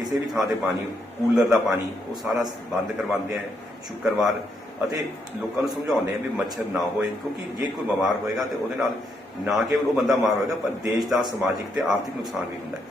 ਕਿਸੇ ਵੀ ਥਾਂ ਤੇ ਪਾਣੀ, ਕੂਲਰ ਦਾ ਪਾਣੀ, ਉਹ ਸਾਰਾ ਬੰਦ ਕਰਵਾਉਂਦੇ ਆ, ਸ਼ੁੱਕਰਵਾਰ। ਅਤੇ ਲੋਕਾਂ ਨੂੰ ਸਮਝਾਉਂਦੇ ਆ ਵੀ ਮੱਛਰ ਨਾ ਹੋਏ, ਕਿਉਂਕਿ ਜੇ ਕੋਈ ਬਿਮਾਰ ਹੋਏਗਾ ਤੇ ਉਹਦੇ ਨਾਲ ਨਾ ਕੇਵਲ ਉਹ ਬੰਦਾ ਮਾਰ ਹੋਏਗਾ, ਪਰ ਦੇਸ਼ ਦਾ ਸਮਾਜਿਕ ਤੇ ਆਰਥਿਕ ਨੁਕਸਾਨ ਵੀ ਹੁੰਦਾ। ਹੈ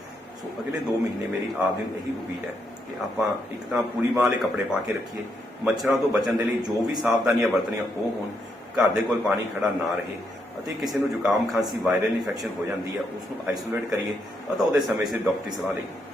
ਸੋ ਅਗਲੇ 2 ਮਹੀਨੇ ਮੇਰੀ ਆਪ ਦੀ ਇਹੀ ਉਮੀਦ ਹੈ ਕਿ ਆਪਾਂ ਇੱਕ ਤਾਂ ਪੂਰੀ ਮਾਂ ਵਾਲੇ ਕੱਪੜੇ ਪਾ ਕੇ ਰੱਖੀਏ, ਮੱਛਰਾਂ ਤੋਂ ਬਚਣ ਦੇ ਲਈ ਜੋ ਵੀ ਸਾਵਧਾਨੀਆਂ ਵਰਤਣੀਆਂ ਉਹ ਹੋਣ, ਘਰ ਦੇ ਕੋਲ ਪਾਣੀ ਖੜਾ ਨਾ ਰਹੇ ਅਤੇ ਕਿਸੇ ਨੂੰ ਜ਼ੁਕਾਮ, ਖਾਂਸੀ ਵਾਇਰਲ ਇਨਫੈਕਸ਼ਨ ਹੋ ਜਾਂਦੀ ਹੈ ਉਸ ਨੂੰ ਆਈਸੋਲੇਟ ਕਰੀਏ ਅਤੇ ਉਹਦੇ ਸਮੇਂ ਸਿਰ ਡਾਕਟਰੀ ਸਲਾਹ ਲਈਏ।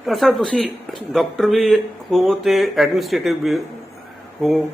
ਡਾਕਟਰ ਸਾਹਿਬ, ਤੁਸੀਂ ਡਾਕਟਰ ਵੀ ਹੋ ਤੇ ਐਡਮਿਨਿਸਟ੍ਰੇਟਿਵ ਵੀ ਹੋ,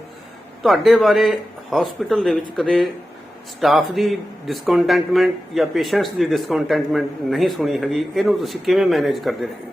ਤੁਹਾਡੇ ਬਾਰੇ ਹਸਪੀਟਲ ਦੇ ਵਿੱਚ ਕਦੇ ਸਟਾਫ ਦੀ ਡਿਸਕੰਟੈਂਟਮੈਂਟ ਜਾਂ ਪੇਸ਼ੈਂਟਸ ਦੀ ਡਿਸਕੰਟੈਂਟਮੈਂਟ ਨਹੀਂ ਸੁਣੀ ਹੈਗੀ, ਇਹਨੂੰ ਤੁਸੀਂ ਕਿਵੇਂ ਮੈਨੇਜ ਕਰਦੇ ਰਹੇ?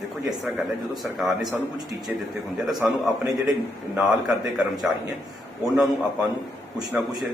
ਦੇਖੋ ਜੀ, ਇਸ ਤਰ੍ਹਾਂ ਗੱਲ ਹੈ, ਜਦੋਂ ਸਰਕਾਰ ਨੇ ਸਾਨੂੰ ਕੁਝ ਟੀਚੇ ਦਿੱਤੇ ਹੁੰਦੇ ਆ, ਤਾਂ ਸਾਨੂੰ ਆਪਣੇ ਜਿਹੜੇ ਨਾਲ ਕਰਦੇ ਕਰਮਚਾਰੀ ਹੈ, ਉਹਨਾਂ ਨੂੰ ਆਪਾਂ ਨੂੰ ਕੁਛ ਨਾ ਕੁਛ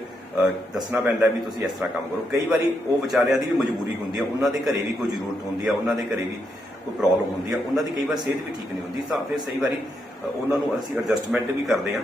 ਦੱਸਣਾ ਪੈਂਦਾ ਵੀ ਤੁਸੀਂ ਇਸ ਤਰ੍ਹਾਂ ਕੰਮ ਕਰੋ। ਕਈ ਵਾਰੀ ਉਹ ਵਿਚਾਰਿਆਂ ਦੀ ਵੀ ਮਜਬੂਰੀ ਹੁੰਦੀ ਹੈ ਉਹਨਾਂ ਦੇ ਘਰੇ ਵੀ ਕੋਈ ਜ਼ਰੂਰਤ ਹੁੰਦੀ ਹੈ ਉਹਨਾਂ ਦੇ ਘਰੇ ਵੀ ਕੋਈ ਪ੍ਰੋਬਲਮ ਹੁੰਦੀ ਹੈ ਉਹਨਾਂ ਦੀ ਕਈ ਵਾਰ ਸਿਹਤ ਵੀ ਠੀਕ ਨਹੀਂ ਹੁੰਦੀ, ਤਾਂ ਫਿਰ ਸਹੀ ਵਾਰੀ ਉਹਨਾਂ ਨੂੰ ਅਸੀਂ ਐਡਜਸਟਮੈਂਟ ਵੀ ਕਰਦੇ ਹਾਂ।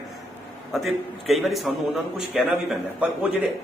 ਅਤੇ ਕਈ ਵਾਰੀ ਸਾਨੂੰ ਉਹਨਾਂ ਨੂੰ ਕੁਝ ਕਹਿਣਾ ਵੀ ਪੈਂਦਾ, ਪਰ ਉਹ ਜਿਹੜੇ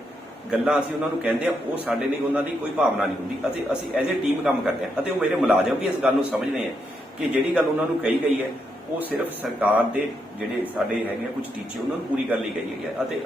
ਗੱਲਾਂ ਅਸੀਂ ਉਹਨਾਂ ਨੂੰ ਕਹਿੰਦੇ ਆ, ਉਹ ਸਾਡੇ ਲਈ ਉਹਨਾਂ ਦੀ ਕੋਈ ਭਾਵਨਾ ਨਹੀਂ ਹੁੰਦੀ। ਅਤੇ ਅਸੀਂ ਐਜ਼ ਅ ਟੀਮ ਕੰਮ ਕਰਦੇ ਹਾਂ, ਅਤੇ ਉਹ ਮੇਰੇ ਮੁਲਾਜ਼ਮ ਵੀ ਇਸ ਗੱਲ ਨੂੰ ਸਮਝਦੇ ਆ ਕਿ ਜਿਹੜੀ ਗੱਲ ਉਹਨਾਂ ਨੂੰ ਕਹੀ ਗਈ ਹੈ, ਉਹ ਸਿਰਫ ਸਰਕਾਰ ਦੇ ਜਿਹੜੇ ਸਾਡੇ ਹੈਗੇ ਆ ਕੁਝ ਟੀਚੇ ਉਹਨਾਂ ਨੂੰ ਪੂਰੀ ਕਰ ਲਈ ਕਹੀ ਗਈ ਹੈ। ਅਤੇ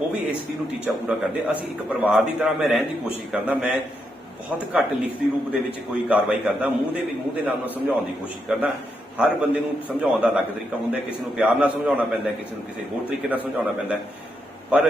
ਉਹ ਵੀ ਇਸ ਚੀਜ਼ ਨੂੰ ਟੀਚਾ ਪੂਰਾ ਕਰਦੇ ਅਸੀਂ ਇੱਕ ਪਰਿਵਾਰ ਦੀ ਤਰ੍ਹਾਂ ਮੈਂ ਰਹਿਣ ਦੀ ਕੋਸ਼ਿਸ਼ ਕਰਦਾ, ਮੈਂ ਬਹੁਤ ਘੱਟ ਲਿਖਤੀ ਰੂਪ ਦੇ ਵਿੱਚ ਕੋਈ ਕਾਰਵਾਈ ਕਰਦਾ, ਮੂੰਹ ਦੇ ਵਿੱਚ, ਮੂੰਹ ਦੇ ਨਾਲ ਨਾਲ ਸਮਝਾਉਣ ਦੀ ਕੋਸ਼ਿਸ਼ ਕਰਦਾ। ਹਰ ਬੰਦੇ ਨੂੰ ਸਮਝਾਉਣ ਦਾ ਅਲੱਗ ਤਰੀਕਾ ਹੁੰਦਾ ਕਿਸੇ ਨੂੰ ਪਿਆਰ ਨਾਲ ਸਮਝਾਉਣਾ ਪੈਂਦਾ ਕਿਸੇ ਨੂੰ ਕਿਸੇ ਹੋਰ ਤਰੀਕੇ ਨਾਲ ਸਮਝਾਉਣਾ ਪੈਂਦਾ ਪਰ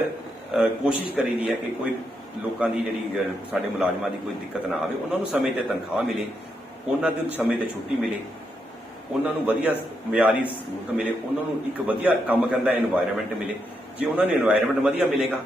ਕੋਸ਼ਿਸ਼ ਕਰੀ ਦੀ ਹੈ ਕਿ ਕੋਈ ਲੋਕਾਂ ਦੀ ਜਿਹੜੀ ਸਾਡੇ ਮੁਲਾਜ਼ਮਾਂ ਦੀ ਕੋਈ ਦਿੱਕਤ ਨਾ ਆਵੇ, ਉਹਨਾਂ ਨੂੰ ਸਮੇਂ ਤੇ ਤਨਖਾਹ ਮਿਲੇ, ਉਹਨਾਂ ਨੂੰ ਸਮੇਂ ਤੇ ਛੁੱਟੀ ਮਿਲੇ, ਉਹਨਾਂ ਨੂੰ ਵਧੀਆ ਮਿਆਰੀ ਸਹੂਲਤ ਮਿਲੇ, ਉਹਨਾਂ ਨੂੰ ਇੱਕ ਵਧੀਆ ਕੰਮ ਕਰਨ ਦਾ এনवायरमेंट ਮਿਲੇ। ਜੇ ਉਹਨਾਂ ਨੂੰ এনवायरमेंट ਵਧੀਆ ਮਿਲੇਗਾ,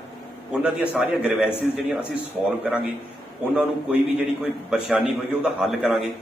ਉਹਨਾਂ ਦੀਆਂ ਸਾਰੀਆਂ ਗ੍ਰੀਵੈਂਸਿਸ ਜਿਹੜੀਆਂ ਅਸੀਂ ਸੋਲਵ ਕਰਾਂਗੇ ਉਹਨਾਂ ਨੂੰ ਕੋਈ ਵੀ ਜਿਹੜੀ ਕੋਈ ਪਰੇਸ਼ਾਨੀ ਹੋਏਗੀ ਉਹਦਾ ਹੱਲ ਕਰਾਂਗੇ।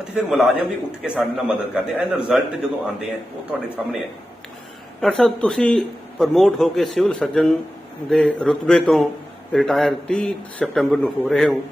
ਅਤੇ ਫਿਰ ਮੁਲਾਜ਼ਮ ਵੀ ਉੱਠ ਕੇ ਸਾਡੇ ਨਾਲ ਮਦਦ ਕਰਦੇ ਆ। ਐਂਡ ਰਿਜ਼ਲਟ ਜਦੋਂ ਆਉਂਦੇ ਆ ਉਹ ਤੁਹਾਡੇ ਸਾਹਮਣੇ ਹੈ ਡਾਕਟਰ ਸਾਹਿਬ ਤੁਸੀਂ ਪ੍ਰਮੋਟ ਹੋ ਕੇ ਸਿਵਲ ਸਰਜਨ ਦੇ ਰੁਤਬੇ ਤੋਂ ਰਿਟਾਇਰ 30 ਸਤੰਬਰ ਨੂੰ ਹੋ ਰਹੇ ਹੋ।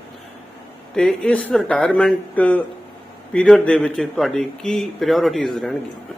ਤੇ ਇਸ ਰਿਟਾਇਰਮੈਂਟ ਪੀਰੀਅਡ ਦੇ ਵਿੱਚ ਤੁਹਾਡੀ ਕੀ ਪ੍ਰਾਇੋਰਟੀਜ਼ ਰਹਿਣਗੀਆਂ?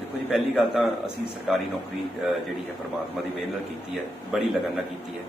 ਦੇਖੋ ਜੀ ਪਹਿਲੀ ਗੱਲ ਤਾਂ ਅਸੀਂ ਸਰਕਾਰੀ ਨੌਕਰੀ ਜਿਹੜੀ ਹੈ ਪਰਮਾਤਮਾ ਦੀ ਮਿਹਰ ਨਾਲ ਕੀਤੀ ਹੈ। ਬੜੀ ਲਗਨ ਨਾਲ ਕੀਤੀ ਹੈ।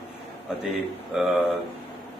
ਅਤੇ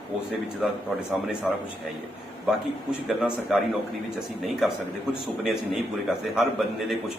ਉਸ ਦੇ ਵਿੱਚ ਤਾਂ ਤੁਹਾਡੇ ਸਾਹਮਣੇ ਸਾਰਾ ਕੁਝ ਹੈ ਹੀ ਹੈ। ਬਾਕੀ ਕੁਝ ਗੱਲਾਂ ਸਰਕਾਰੀ ਨੌਕਰੀ ਵਿੱਚ ਅਸੀਂ ਨਹੀਂ ਕਰ ਸਕਦੇ। ਕੁਝ ਸੁਪਨੇ ਅਸੀਂ ਨਹੀਂ ਪੂਰੇ ਕਰ ਸਕਦੇ। ਹਰ ਬੰਦੇ ਦੇ ਕੁਝ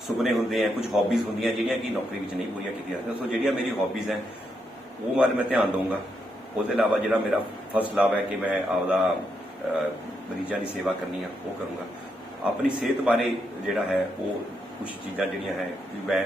ਸੁਪਨੇ ਹੁੰਦੇ ਆ ਕੁਝ ਹੌਬੀਜ਼ ਹੁੰਦੀਆਂ ਜਿਹੜੀਆਂ ਕਿ ਨੌਕਰੀ ਵਿੱਚ ਨਹੀਂ ਪੂਰੀਆਂ ਕੀਤੀਆਂ ਜਾਂਦੀਆਂ। ਸੋ ਜਿਹੜੀਆਂ ਮੇਰੀ ਹੌਬੀਜ਼ ਹੈ, ਉਹ ਵੱਲ ਮੈਂ ਧਿਆਨ ਦਊਂਗਾ। ਉਹਦੇ ਇਲਾਵਾ ਜਿਹੜਾ ਮੇਰਾ ਫਸਟ ਲਾਭ ਹੈ ਕਿ ਮੈਂ ਆਪਦਾ ਮਰੀਜ਼ਾਂ ਦੀ ਸੇਵਾ ਕਰਨੀ ਆ, ਉਹ ਕਰੂੰਗਾ। ਆਪਣੀ ਸਿਹਤ ਬਾਰੇ ਜਿਹੜਾ ਹੈ, ਉਹ ਕੁਝ ਚੀਜ਼ਾਂ ਜਿਹੜੀਆਂ ਹੈ ਵੀ ਮੈਂ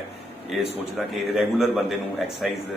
ਇਹ ਸੋਚਦਾ ਕਿ ਰੈਗੂਲਰ ਬੰਦੇ ਨੂੰ ਐਕਸਰਸਾਈਜ਼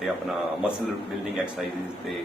ਤੇ ਆਪਣਾ ਮਸਲ ਬਿਲਡਿੰਗ ਐਕਸਰਸਾਈਜ਼ ਤੇ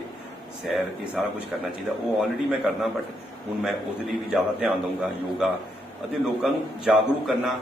ਸੈਰ ਇਹ ਸਾਰਾ ਕੁਝ ਕਰਨਾ ਚਾਹੀਦਾ। ਉਹ ਆਲਰੇਡੀ ਮੈਂ ਕਰਦਾ ਬਟ ਹੁਣ ਮੈਂ ਉਹਦੇ ਲਈ ਵੀ ਜ਼ਿਆਦਾ ਧਿਆਨ ਦਊਂਗਾ, ਯੋਗਾ ਅਤੇ ਲੋਕਾਂ ਨੂੰ ਜਾਗਰੂਕ ਕਰਨਾ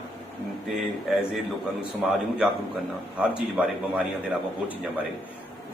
ਤੇ ਐਜ਼ ਏ ਲੋਕਾਂ ਨੂੰ ਸਮਾਜ ਨੂੰ ਜਾਗਰੂਕ ਕਰਨਾ, ਹਰ ਚੀਜ਼ ਬਾਰੇ, ਬਿਮਾਰੀਆਂ ਦੇ ਇਲਾਵਾ ਹੋਰ ਚੀਜ਼ਾਂ ਬਾਰੇ।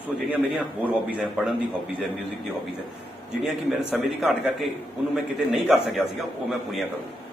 ਸੋ ਜਿਹੜੀਆਂ ਮੇਰੀਆਂ ਹੋਰ ਹੌਬੀਜ਼ ਹੈ, ਪੜ੍ਹਨ ਦੀ ਹੌਬੀਜ਼ ਹੈ 뮤직 ਦੀ ਹੌਬੀਜ਼ ਹੈ, ਜਿਹੜੀਆਂ ਕਿ ਮੇਰੇ ਸਮੇਂ ਦੀ ਘਾਟ ਕਰਕੇ ਉਹਨੂੰ ਮੈਂ ਕਿਤੇ ਨਹੀਂ ਕਰ ਸਕਿਆ ਸੀਗਾ, ਉਹ ਮੈਂ ਪੂਰੀਆਂ ਕਰੂੰਗਾ।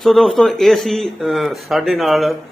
ਸੋ ਦੋਸਤੋ, ਇਹ ਸੀ ਸਾਡੇ ਨਾਲ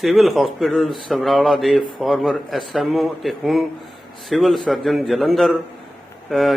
ਸਿਵਲ ਹਸਪੀਟਲ ਸਮਰਾਲਾ ਦੇ ਫਾਰਮਰ ਐਸਐਮਓ ਤੇ ਹੁਣ ਸਿਵਲ ਸਰਜਨ ਜਲੰਧਰ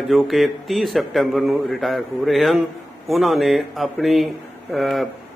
ਜੋ ਕਿ 30 ਸੈਪਟੈਂਬਰ ਨੂੰ ਰਿਟਾਇਰ ਹੋ ਰਹੇ ਹਨ, ਉਹਨਾਂ ਨੇ ਆਪਣੀ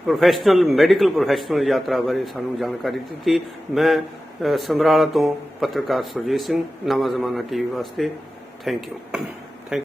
ਪ੍ਰੋਫੈਸ਼ਨਲ ਮੈਡੀਕਲ ਪ੍ਰੋਫੈਸ਼ਨਲ ਯਾਤਰਾ ਬਾਰੇ ਸਾਨੂੰ ਜਾਣਕਾਰੀ ਦਿੱਤੀ। ਮੈਂ ਸਮਰਾਲਾ ਤੋਂ ਪੱਤਰਕਾਰ ਸੁਰਜੀਤ ਸਿੰਘ, ਨਵਾਂ ਜ਼ਮਾਨਾ ਟੀਵੀ ਵਾਸਤੇ ਥੈਂਕ ਯੂ